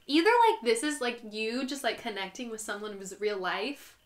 Either like this is like you just like connecting with someone who's real life,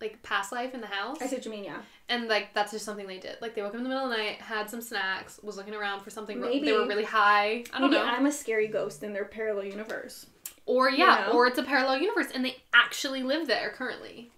like past life in the house, I see what you mean, yeah. And like that's just something they did. Like they woke up in the middle of the night, had some snacks, was looking around for something. Maybe. They were really high. I don't Maybe know. I'm a scary ghost in their parallel universe. or yeah, know? or it's a parallel universe, and they actually live there currently,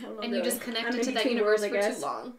I don't and you just connected to that universe for too long.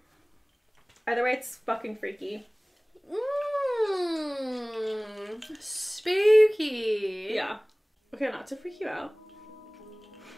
Either way, it's fucking freaky. Mm, spooky. Yeah. Okay, not to freak you out.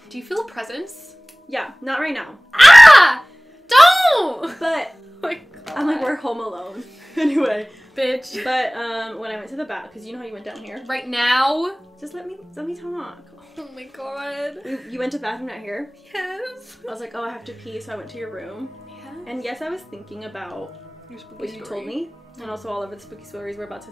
Do you feel a presence? Yeah, not right now. Ah! Don't! But Oh I'm like, we're home alone. anyway. bitch. But um, when I went to the bath, because you know how you went down here. Right now? Just let me let me talk. Oh my god. You, you went to the bathroom out here. Yes. I was like, oh, I have to pee, so I went to your room. Yeah. And yes, I was thinking about Your spooky what you told me, and also all of the spooky stories we're about to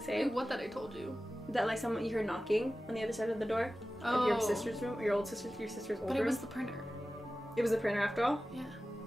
say. Wait, what that I told you? That like someone you heard knocking on the other side of the door Oh. of your sister's room, or your old sister's, your sister's old But it was the printer. It was the printer after all. Yeah,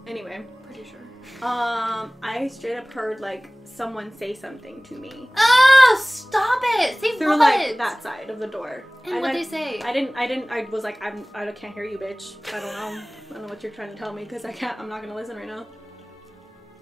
Anyway, pretty sure. um, I straight up heard like someone say something to me Oh, stop it! Say through like that side of the door. And what I, they say? I didn't. I didn't. I was like, I'm. I can't hear you, bitch. I don't know. I don't know what you're trying to tell me because I can't. I'm not gonna listen right now.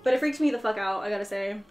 But it freaked me the fuck out. I gotta say,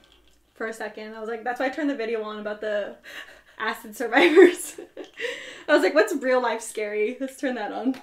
for a second, I was like, that's why I turned the video on about the acid survivors. I was like, what's real life scary? Let's turn that on.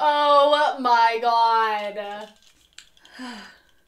Oh my god.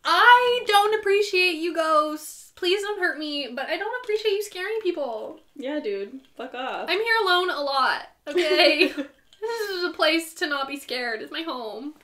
I don't appreciate you ghosts. Please don't hurt me, but I don't appreciate you scaring people. Yeah, dude. Fuck off. I'm here alone a lot, okay? this is a place to not be scared. It's my home.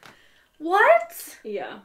What? yeah.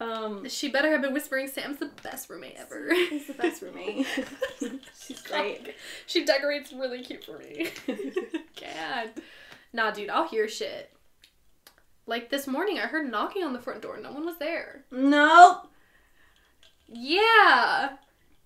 Um, She better have been whispering Sam's the best roommate ever. he's the best roommate. She's great. She decorates really cute for me. God. Nah, dude, I'll hear shit. Like this morning, I heard knocking on the front door. No one was there. nope. Yeah.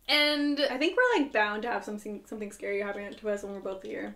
And I think we're like bound to have something something scary happen to us when we're both here.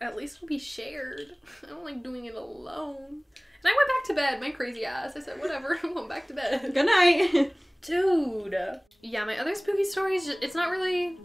at least we'll be shared. I don't like doing it alone. And I went back to bed, my crazy ass. I said, whatever, I'm going back to bed. Good night. Dude. Yeah, my other spooky stories, it's not really.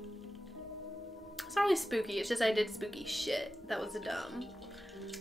It's not really spooky, it's just I did spooky shit. That was dumb.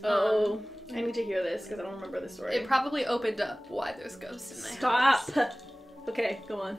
Oh, I need to hear this because I don't remember the story. It probably opened up why there's ghosts in my Stop. okay, go on.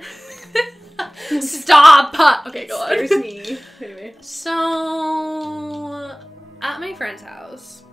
Stop! Okay, go on. Scares me. Anyway. So, at my friend's house,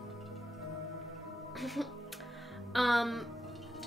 um,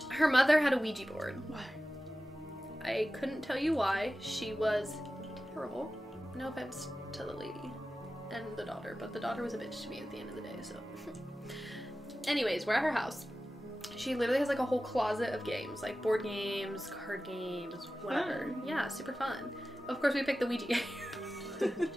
her mother had a Ouija board. Why? I couldn't tell you why. She was terrible. No offense to the lady and the daughter, but the daughter was a bitch to me at the end of the day, so. Anyways, we're at her house. She literally has like a whole closet of games, like board games, card games, whatever. Fun. Yeah, super fun. Of course, we picked the Ouija game.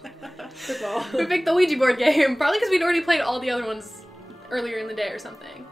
We picked the Ouija board game, probably because we'd already played all the other ones earlier in the day or something.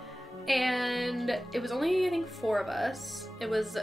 And it was only, I think, four of us. It was,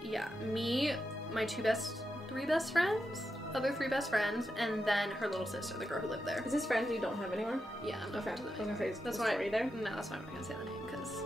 yeah, me, my two best, three best friends, other three best friends, and then her little sister, the girl who lived there. Is this friends you don't have anymore? Yeah, I'm not Okay. I friends with them. That's why- story there? No, that's why I'm not gonna say the name because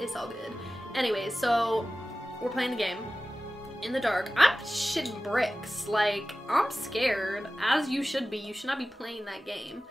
it's all good. Anyways, so we're playing the game in the dark. I'm shitting bricks. Like I'm scared, as you should be. You should not be playing that game.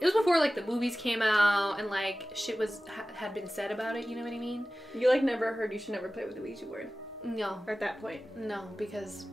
It was before like the movies came out and like shit was ha- had been said about it. You know what I mean? You like never heard you should never play with the Ouija board. No, Or at that point. no, because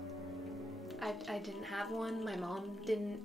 I I didn't have one. My mom didn't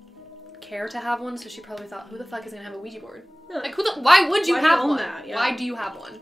care to have one, so she probably thought, who the fuck is gonna have a Ouija board? No, Like, who the? Why would you Why do you have one? that? Yeah. Why do you have one?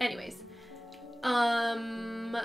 Anyways, um,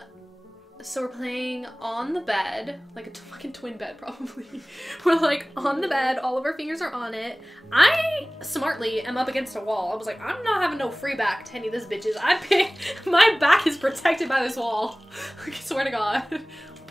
so we're playing on the bed, like a fucking twin bed, probably. we're like on the bed, all of our fingers are on it. I smartly am up against a wall. I was like, I'm not having no free back to any of this bitches. I pick my back is protected by this wall. I swear to God.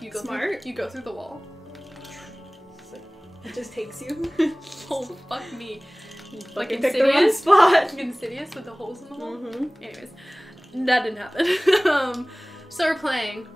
You go Smart. Through, you go through the wall. It just takes you. Oh fuck me. You Like fucking the Insidious? spot. Insidious with the holes in the wall. Mm-hmm. Anyways, that didn't happen. um, so we're playing.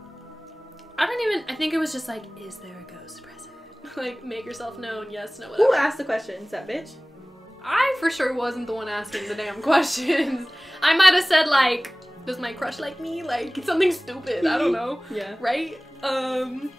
I don't even. I think it was just like, is there a ghost present? like, make yourself known. Yes, no, whatever. Who asked the questions? That bitch. I for sure wasn't the one asking the damn questions. I might have said like, does my crush like me? Like something stupid. I don't know. Yeah. Right? Um.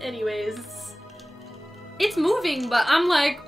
Anyways, it's moving, but I'm like,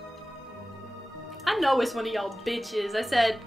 I know it's one of y'all bitches. I said,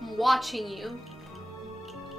I'm watching you.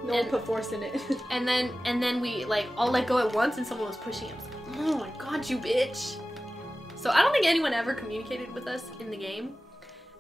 No one And- put force in it. And then and then we like all let go at once and someone was pushing him. Oh my god, you bitch. So I don't think anyone ever communicated with us in the game.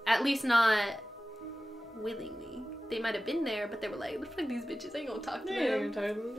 At least not willingly. They might have been there, but they were like, look like these bitches ain't gonna talk to them.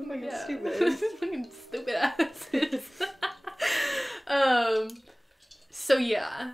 fucking Yeah. stupid. fucking stupid asses. um so yeah.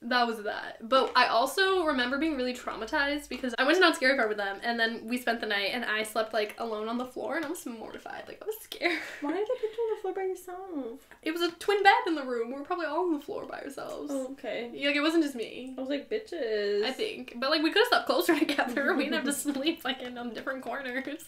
That was that. But I also remember being really traumatized because I went to Knott's Scary Farm with them and then we spent the night and I slept like alone on the floor and I was mortified. Like I was scared. Why did they put you on the floor by yourself? It was a twin bed in the room. We were probably all on the floor by ourselves. Oh, okay. Like it wasn't just me. I was like, bitches. I think. But like we could have slept closer together. we didn't have to sleep like in on different corners.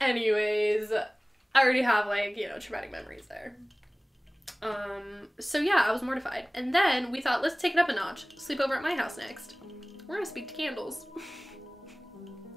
Anyways, I already have like, you know, traumatic memories there. Um so yeah, I was mortified. And then we thought, let's take it up a notch. Sleep over at my house next. We're gonna speak to candles.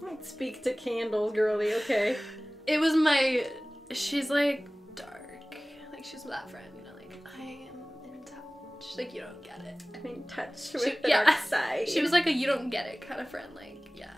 Don't speak to candles, girly. Okay. It was my she's like dark. Like she's that friend, you know, like I am in touch. Like you don't get it. I'm in touch She- with the yeah. dark side. She was like a you don't get it kind of friend. Like, yeah,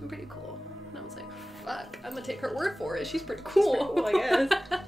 I'm pretty cool. And I was like, fuck, I'm gonna take her word for it. She's pretty cool. pretty cool, I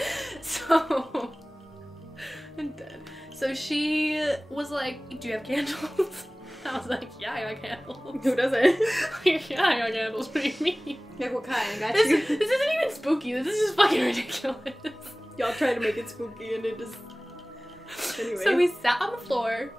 so, I'm dead. So she was like, do you have candles? I was like, yeah, I got candles. Who doesn't? yeah, I got candles. What do you mean? like, what kind? I got This, you. this isn't even spooky. This is just fucking ridiculous. Y'all try to make it spooky and it just. Anyway. So we sat on the floor.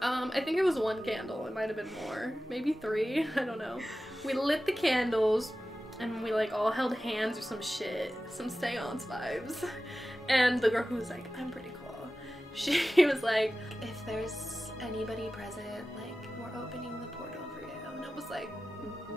Um, I think it was one candle. It might have been more, maybe three. I don't know. We lit the candles, and we like all held hands or some shit, some seance vibes. And the girl who was like, "I'm pretty cool," she was like, "If there's anybody present, like we're opening the portal for you." And it was like,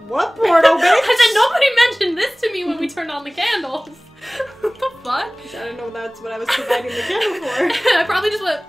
What portal, bitch? I said nobody mentioned this to me when we turned on the candles. what the fuck? I don't know that's what I was providing the candle for. I probably just went,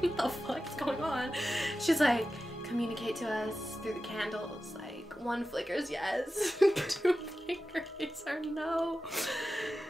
what the fuck is going on? She's like, communicate to us through the candles. Like, one flickers yes, two flickers are no.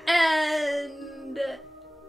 And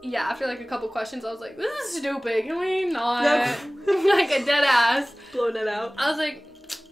yeah, after like a couple questions, I was like, this is stupid. Can we not? Like a dead ass. Blown it out. I was like,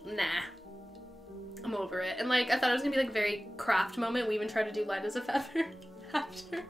nah. I'm over it. And like I thought it was gonna be like very craft moment. We even tried to do light as a feather after.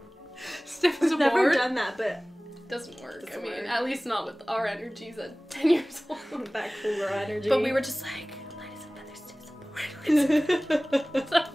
Stiff as a I've never done that, but Doesn't work. I Doesn't mean, work. at least not with our energies at 10 years old. that cool girl energy. But we were just like, light as a feather, stiff as a board.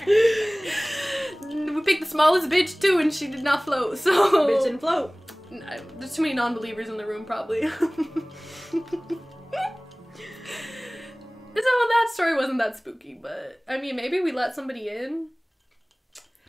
Light as a board. we picked the smallest bitch too, and she did not float. So bitch didn't float. There's too many non-believers in the room, probably. so that story wasn't that spooky, but I mean, maybe we let somebody in.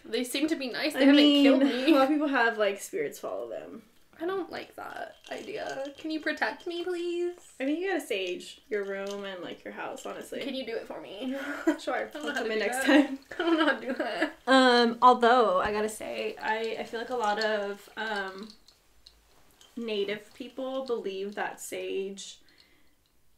They seem to be nice. They I haven't mean, killed a me. lot of people have like spirits follow them. I don't like that idea. Can you protect me, please? I mean, you gotta sage your room and like your house, honestly. Can you do it for me? Sure, I don't know I'll come to in next that. time. I don't know how to do that. Um, although I gotta say, I, I feel like a lot of um, native people believe that sage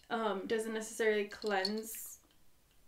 um, doesn't necessarily cleanse.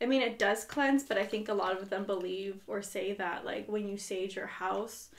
I mean, it does cleanse, but I think a lot of them believe or say that like when you sage your house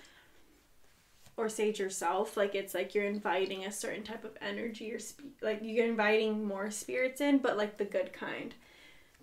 or sage yourself, like it's like you're inviting a certain type of energy or spe- like you're inviting more spirits in, but like the good kind.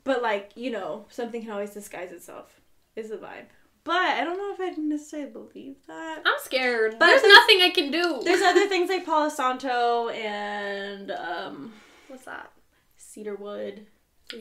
But like you know, something can always disguise itself. Is the vibe. But I don't know if I necessarily believe that. I'm scared. But there's there's- nothing I can do. There's other things like Palo Santo and um, What's that? cedarwood.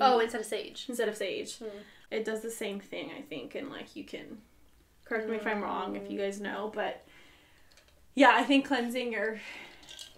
Oh, instead of sage. instead of sage. Hmm. It does the same thing, I think, and like you can correct me if I'm wrong if you guys know, but yeah, I think cleansing your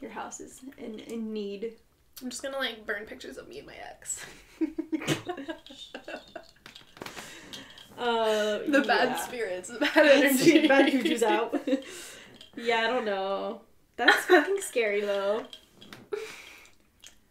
your house is in, in need. I'm just gonna like burn pictures of me and my ex. Uh, the bad yeah. spirits, the bad Bad energy. bad juju's out. yeah, I don't know. That's fucking scary though.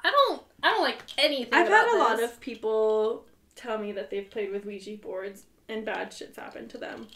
I don't. I don't like anything. I've had a lot of people tell me that they've played with Ouija boards and bad shit's happened to them.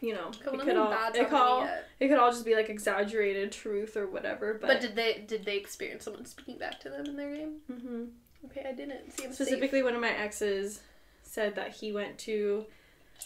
You know, it could all it could all, yet. it could all just be like exaggerated truth or whatever. But, But did they did they experience someone speaking back to them in their game? hmm Okay, I didn't. See, specifically one of my exes said that he went to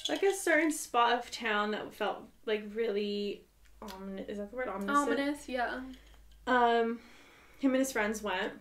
like a certain spot of town that felt like really ominous. Is that the word ominous? ominous. Yeah, Um, him and his friends went.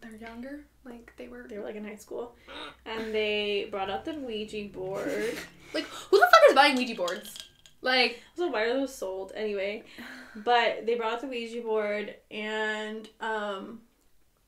They're younger. Like they were. They were like in high school, and they brought out the Ouija board. Like who the fuck is buying Ouija boards? Like So why are those sold anyway? But they brought out the Ouija board and um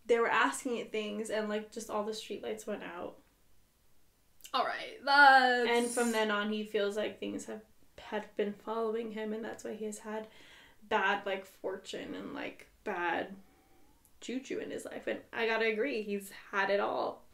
they were asking it things and like just all the streetlights went out. all right, that's And from then on he feels like things have had been following him and that's why he has had bad like fortune and like bad juju in his life. And I gotta agree, he's had it all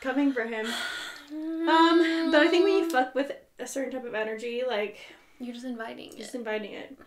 coming for him. Um, but I think when you fuck with a certain type of energy, like you're just inviting just it. inviting it.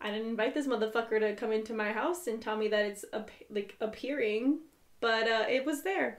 I didn't invite this motherfucker to come into my house and tell me that it's ap- like appearing, but uh, it was there.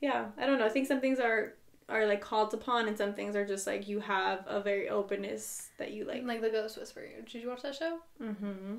Yeah, I don't know. I think some things are are like called upon, and some things are just like you have a very openness that you like. Like, the Ghost Whisperer. Did you watch that show? Mm-hmm.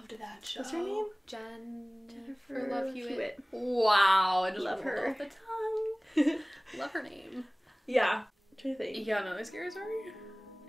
Loved that show. What's her name? Jen. Jennifer Love Hewitt. Hewitt. Wow, I just Love her. off the tongue. Love her name. yeah, I'm trying to think. You got another scary story?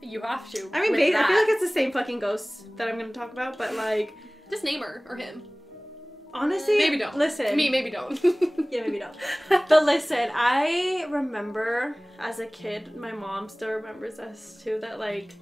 You have to. I mean, with ba- I feel like it's the same fucking ghost that I'm gonna talk about, but like just name her or him. honestly, Maybe don't. Listen, To Me, maybe don't. Yeah, maybe don't. But listen, I remember as a kid, my mom still remembers us too. That like,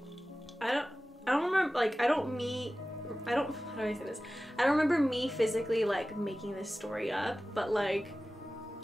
I don't, I don't remember like I don't me, I don't how do I say this? I don't remember me physically like making this story up, but like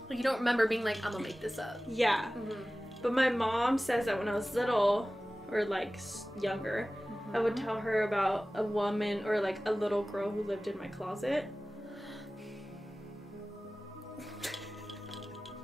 you don't remember being like, I'm gonna make this up. yeah. Mm-hmm. But my mom says that when I was little or like younger, I would tell her about a woman or like a little girl who lived in my closet.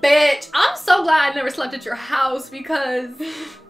Bitch, I'm so glad I never slept at your house because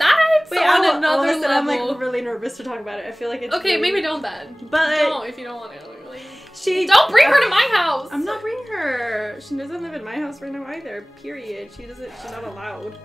that's Wait, on I'm, another honestly, I'm like really nervous to talk about it. I feel like it's okay, really- maybe don't then. But don't if you don't want to. Like, she don't bring her to my house. I'm not bringing her. She doesn't live in my house right now either. Period. She doesn't. She's not allowed.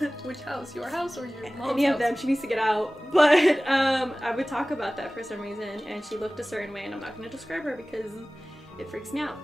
Which house? Your house or your mom's Any house? of them. She needs to get out. But um, I would talk about that for some reason, and she looked a certain way, and I'm not going to describe her because it freaks me out.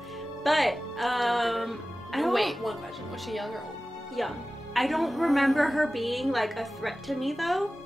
But um, I don't Wait, one question. Was she young or old? young. I don't remember her being like a threat to me though.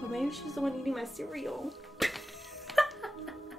But maybe she's the one eating my cereal.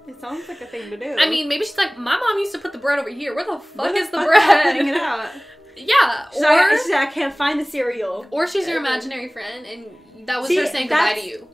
It sounds like a thing to do. I mean, maybe she's like, my mom used to put the bread over here. Where the fuck Where is the fuck bread? am putting it out? Yeah, She's like, or she's like, I can't find the cereal. or she's your imaginary friend, and that was See, her saying goodbye to you,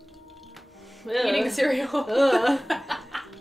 Ugh. eating cereal.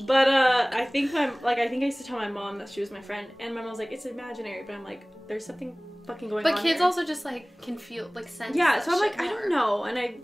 But uh, I think my like I think I used to tell my mom that she was my friend, and my mom was like, "It's imaginary," but I'm like, "There's something fucking going on." but kids here." also just like can feel like sense. yeah. So I'm like, shit I don't know, and I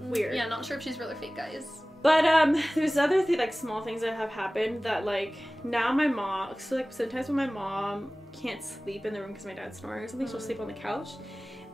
weird. Yeah, not sure if she's real or fake, guys. But um, there's other th- like small things that have happened that like now my mom. So like sometimes when my mom can't sleep in the room because my dad's snoring or something, she'll Mhm. sleep on the couch,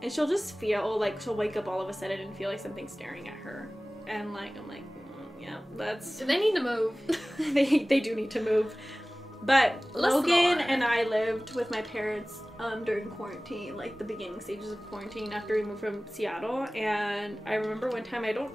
and she'll just feel like she'll wake up all of a sudden and feel like something's staring at her, and like I'm like, mm, yeah, that's Do they need to move? they they do need to move. But Listen Logan more. and I lived with my parents um, during quarantine, like the beginning stages of quarantine after we moved from Seattle. And I remember one time I don't,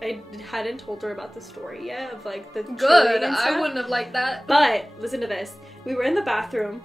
I hadn't told her about the story yet of like the Good. chewing and I wouldn't have liked that. But listen to this. We were in the bathroom.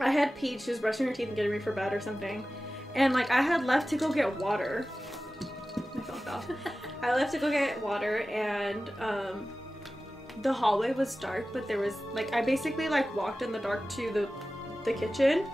I had peed. She was brushing her teeth and getting ready for bed or something. And like I had left to go get water. Fell. I left to go get water and um the hallway was dark, but there was like I basically like walked in the dark to the the kitchen,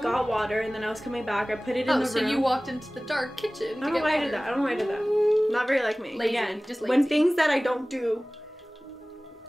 got water, and then I was coming back. I put it in oh, the so room. you walked into the dark kitchen. I don't know why I did that. I don't know why I did that. Not very like me. Lazy, Again, just when things that I don't do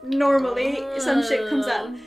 normally, some shit comes up. Um,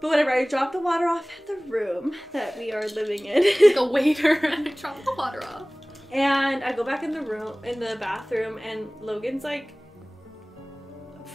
But whatever, I dropped the water off at the room that we are living in. Like a waiter, and I dropped the water off. And I go back in the room, in the bathroom, and Logan's like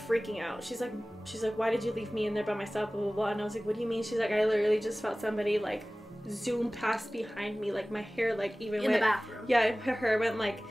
freaking out. She's like, she's like, why did you leave me in there by myself? Blah blah blah. And I was like, what do you mean? She's like, I literally just felt somebody like zoom past behind me, like my hair, like even In the bathroom. yeah, her hair went like,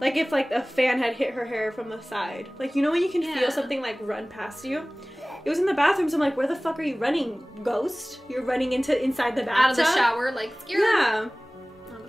like if like a fan had hit her hair from the side. Like you know when you can Yeah. feel something like run past you. It was in the bathroom, so I'm like, where the fuck are you running, ghost? You're running into inside the bathtub. Out of the shower, like scared. Yeah.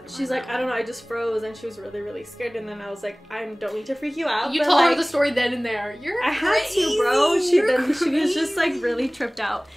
Like, She's like, I don't know, I just froze, and she was really, really scared. And then I was like, I don't need to freak you out. You told her the story then and there. You're I had crazy. to, bro. She You're then she was just like really tripped out.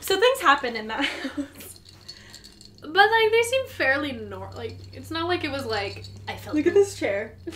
So things happen in that house. But like they seem fairly normal. Like it's not like it was like I felt. Look at this chair.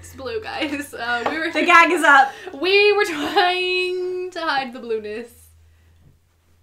It's blue, guys. Uh, we were The gag is up. we were trying to hide the blueness.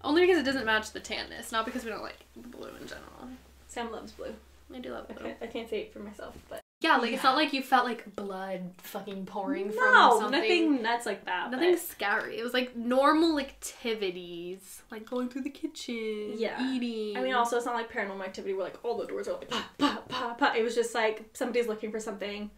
Only because it doesn't match the tanness, not because we don't like blue in general. Sam loves blue. I do love can't, I can't say it for myself, but Yeah, like it's Yeah. not like you felt like blood fucking pouring from no, something. nothing nuts like that. Nothing but- scary. It was like normal activities, like going through the kitchen, Yeah. eating. I mean, also it's not like paranormal activity where like all the doors are like pa pa pa pa. It was just like somebody's looking for something,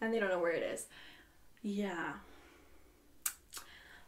and they don't know where it is. Yeah.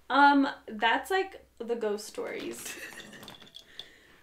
Um, that's like the ghost stories.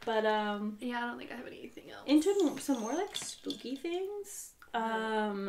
But um, yeah, I don't think I have anything else. into some more like spooky things. Um,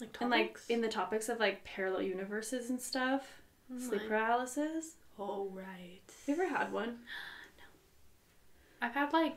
like and like in the topics of like parallel universes and stuff, sleep paralysis. Oh right. You ever had one? No. I've had like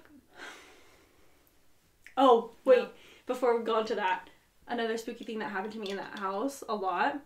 Oh, wait. No. Before we go on to that, another spooky thing that happened to me in that house a lot.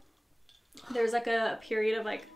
There was like a period of like,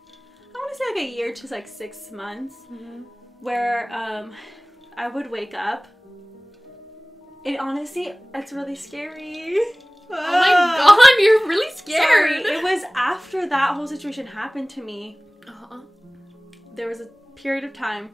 I want to say like a year to like six months where um, I would wake up. It honestly, it's really scary. Oh my god, you're really Sorry. scared. It was after that whole situation happened to me. Uh-huh. There was a period of time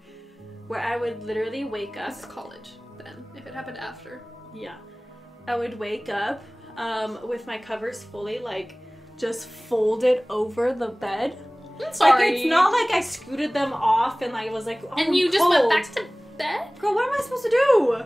where I would literally wake up. This is college then. If it happened after. Yeah. I would wake up um, with my covers fully like just folded over the bed. I'm sorry. Like it's not like I scooted them off and like was like oh, And I'm you just cold. went back to bed? Girl, what am I supposed to do?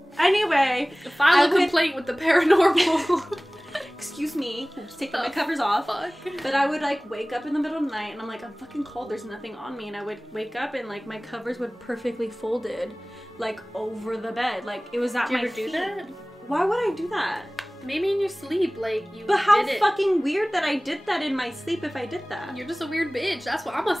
Anyway, File I a would- complaint with the paranormal. excuse me, just taking The my covers off. Fuck. But I would like wake up in the middle of the night and I'm like, I'm fucking cold, there's nothing on me. And I would wake up and like my covers would perfectly folded like over the bed. Like it was at Do you my ever do feet. that? Why would I do that? Maybe in your sleep, like you But how fucking weird that I did that in my sleep if I did that. You're just a weird bitch. That's what I'm gonna.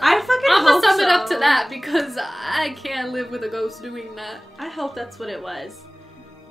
I fucking I'm gonna sum it up to that because I can't live with a ghost doing that. I hope that's what it was.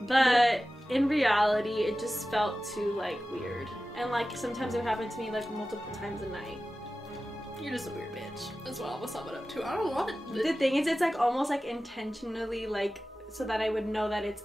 But in reality, it just felt too like weird. And like sometimes it would happen to me like multiple times a night. You're just a weird bitch. That's what I'm gonna sum it up to. I don't want it. The thing is, it's like almost like intentionally like so that I would know that it's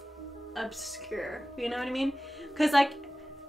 obscure. You know what I mean? Because like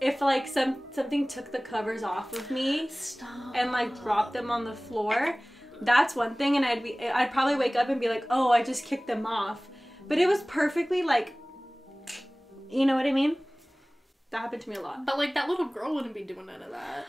if like some something took the covers off of me Stop. and like dropped them on the floor, that's one thing, and I'd be I'd probably wake up and be like, oh, I just kicked them off, but it was perfectly like, you know what I mean? That happened to me a lot. But like that little girl wouldn't be doing none of that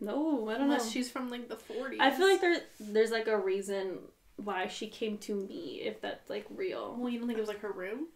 No, I don't know. unless she's from like the 40s. I feel like there there's like a reason why she came to me if that's like real. Well, you don't think it was like her room?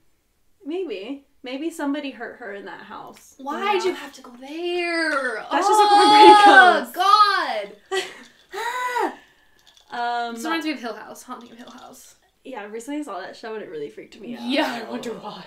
Maybe. Maybe somebody hurt her in that house. Why'd Yeah. you have to go there? That's just like where my brain God. Um This reminds me of Hill House, Haunting of Hill House. yeah, I recently saw that show and it really freaked me out. Yeah, I wonder why.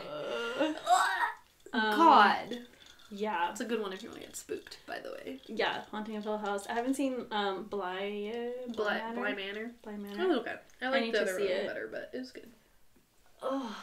Um, God. Yeah. It's a good one if you want to get spooked, by the way. Yeah, Haunting of Hill House. I haven't seen um Bly uh, Bly, Manor. Bly Manor. Bly It Manor. was okay. I like need the to other one better, but it was good. Oh,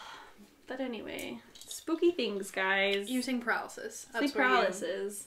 but anyway, spooky things, guys. Using paralysis. Sleep paralysis.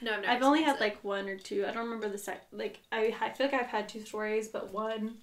No, I've, I've only had experienced like one or two. I don't remember the sec. Like I, I feel like I've had two stories, but one.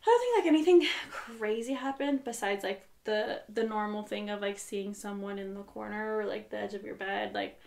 I don't think like anything crazy happened besides like the the normal thing of like seeing someone in the corner or like the edge of your bed. Like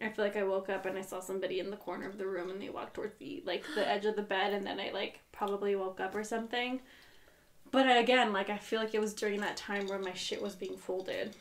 I feel like I woke up and I saw somebody in the corner of the room and they walked towards the like the edge of the bed and then I like probably woke up or something. But again, like I feel like it was during that time where my shit was being folded.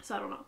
So I don't know.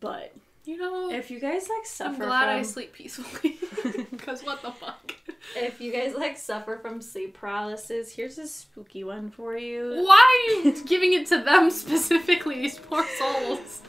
But You know, If you guys like suffer, I'm glad I sleep peacefully. Because what the fuck? if you guys like suffer from sleep paralysis, here's a spooky one for you. Why are you giving it to them specifically? These poor souls.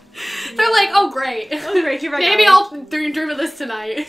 They're like, oh great. Oh, great, here I Maybe. I'll dream, dream of this tonight.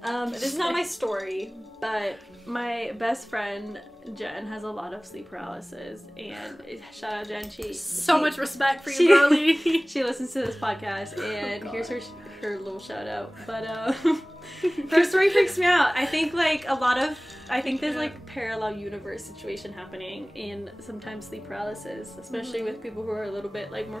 Um, this is not my story, but my best friend Jen has a lot of sleep paralysis, and shout out Jen. She so she- much respect for you, she- girlie. She listens to this podcast, and Oh, here's her her little shout out. But uh, her story freaks me out. I think like a lot of I think there's like parallel universe situation happening in sometimes sleep paralysis, especially Mhm. with people who are a little bit like more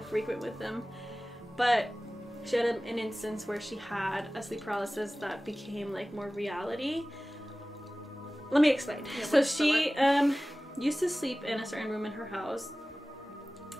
frequent with them. But she had an instance where she had a sleep paralysis that became like more reality. Let me explain. Yeah, so she um used to sleep in a certain room in her house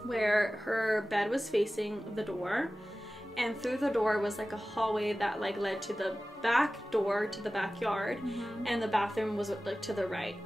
where her bed was facing the door and through the door was like a hallway that like led to the back door to the backyard and the bathroom was like to the right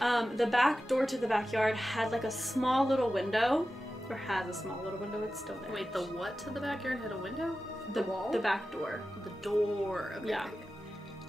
um, the back door to the backyard had like a small little window or has a small little window it's still there Wait, the what to the backyard had a window? the, wall? the back door The door. Okay. Yeah.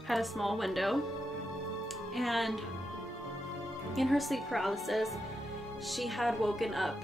had a small window and in her sleep paralysis she had woken up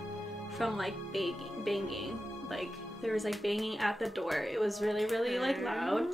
from like banging banging. Like there was like banging at the door. It was really really like loud.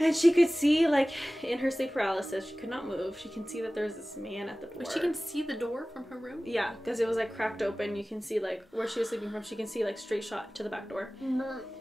And she could see like in her sleep paralysis she could not move. She can see that there's this man at the door Wait, she can see the door from her room? yeah because it was like cracked open. You can see like where she was sleeping from. She can see like straight shot to the back door.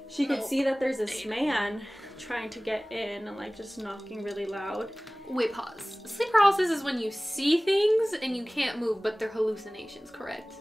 She could No. see that there's this man trying to get in and like just knocking really loud Wait, pause. Sleep paralysis is when you see things and you can't move, but they're hallucinations, correct?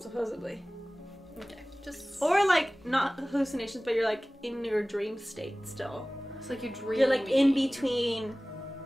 supposedly Okay. Just. or like not hallucinations but you're like in your dream state still it's like you're dreaming. you're like in between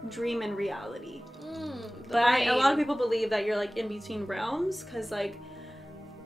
dream and reality Mm, but I, a lot of people believe that you're like in between realms because like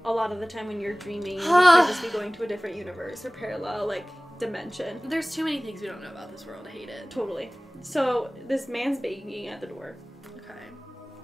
a lot of the time when you're dreaming you could just be going to a different universe or parallel like dimension. There's too many things we don't know about this world. I hate it. totally. So this man's banging at the door. Okay.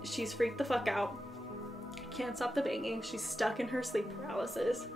she's freaked the fuck out. Can't stop the banging. She's stuck in her sleep paralysis.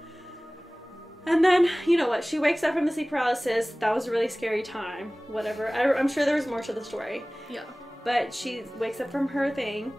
And then you know what? She wakes up from the sleep paralysis. That was a really scary time. Whatever. I, i'm sure there was more to the story. Yeah. but she wakes up from her thing.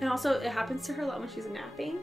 And also it happens to her a lot when she's napping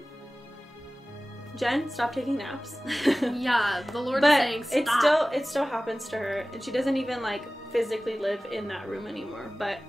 jen stop taking naps. Yeah. The Lord but is saying it still it still happens to her and she doesn't even like physically live in that room anymore. But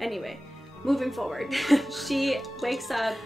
anyway moving forward. She wakes up.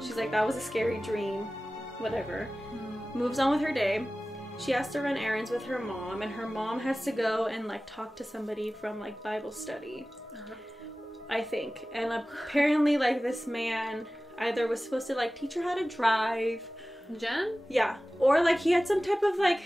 She's like that was a scary dream. Whatever. Mm. moves on with her day. She has to run errands with her mom and her mom has to go and like talk to somebody from like bible study. Uh-huh. i think. And apparently like this man either was supposed to like teach her how to drive Jen? yeah. Or like he had some type of like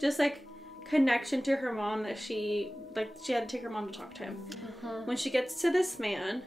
just like connection to her mom that she like she had to take her mom to talk to him. Uh-huh. When she gets to this man,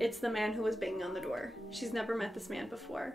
it's the man who was banging on the door. She's never met this man before.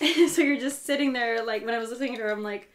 so you're just sitting there like when I was listening to her, I'm like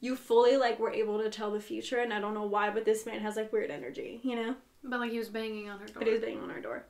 you fully like were able to tell the future and I don't know why, but this man has like weird energy, you know? But like he was banging on her door. But he was banging on her door.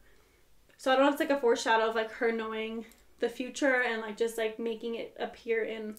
So I don't know if it's like a foreshadow of like her knowing the future and like just like making it appear in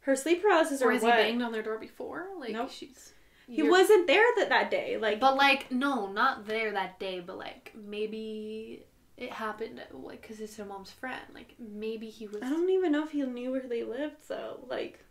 her sleep paralysis or, Or has what. he banged on their door before? Like Nope. she's. He you're- wasn't there that, that day. Like But like, no, not there that day. But like, maybe it happened like because it's her mom's friend. Like maybe he was. I don't even know if he knew where they lived though. Like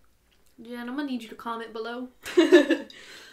Jen, I'm gonna need you to comment below.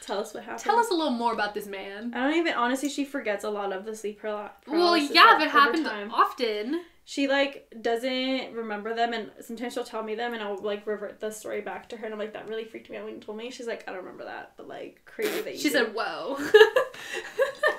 tell us what happened. Tell us a little more about this man. I don't even honestly she forgets a lot of the sleep paralysis. Well, yeah, if it happened time. often. She like doesn't remember them and sometimes she'll tell me them and I'll like revert the story back to her and I'm like that really freaked me out when you told me. She's like I don't remember that, but like crazy that you She do. said, "Whoa."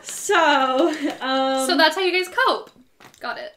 So, um, so that's how you guys cope. Got it.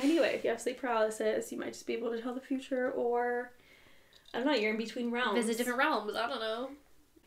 anyway, if you have sleep paralysis, you might just be able to tell the future, or I don't know, you're in between realms. Visit different realms. I don't know.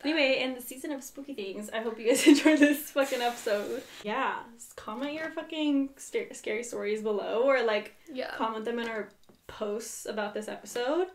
Anyway, in the season of spooky things, I hope you guys enjoyed this fucking episode. Yeah, comment your fucking scary stories below, or like Yeah. comment them in our posts about this episode.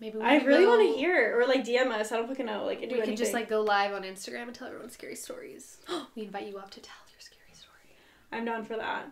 Maybe we I really want to hear, or like DM us. I don't fucking know. Like, do We anything. could just like go live on Instagram and tell everyone scary stories. we invite you up to tell your scary story. I'm down for that.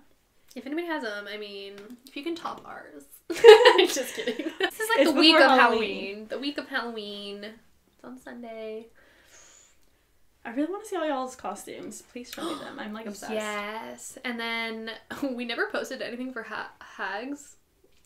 If anybody has them, I mean, if you can top ours. Just kidding. This is like It's the week of Halloween. Halloween. The week of Halloween. On Sunday. I really want to see all y'all's costumes. Please show me them. I'm like obsessed. Yes. And then we never posted anything for ha- hags.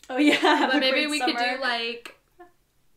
Oh yeah. but a maybe we could do like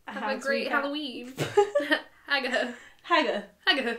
have a Hags great. Halloween. Haga. Haga. Haga.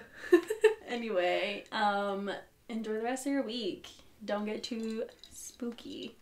Anyway, um, enjoy the rest of your week. Don't get too spooky,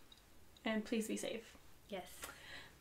and please be safe. yes.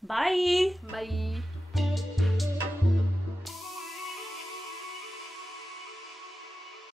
Bye. Bye.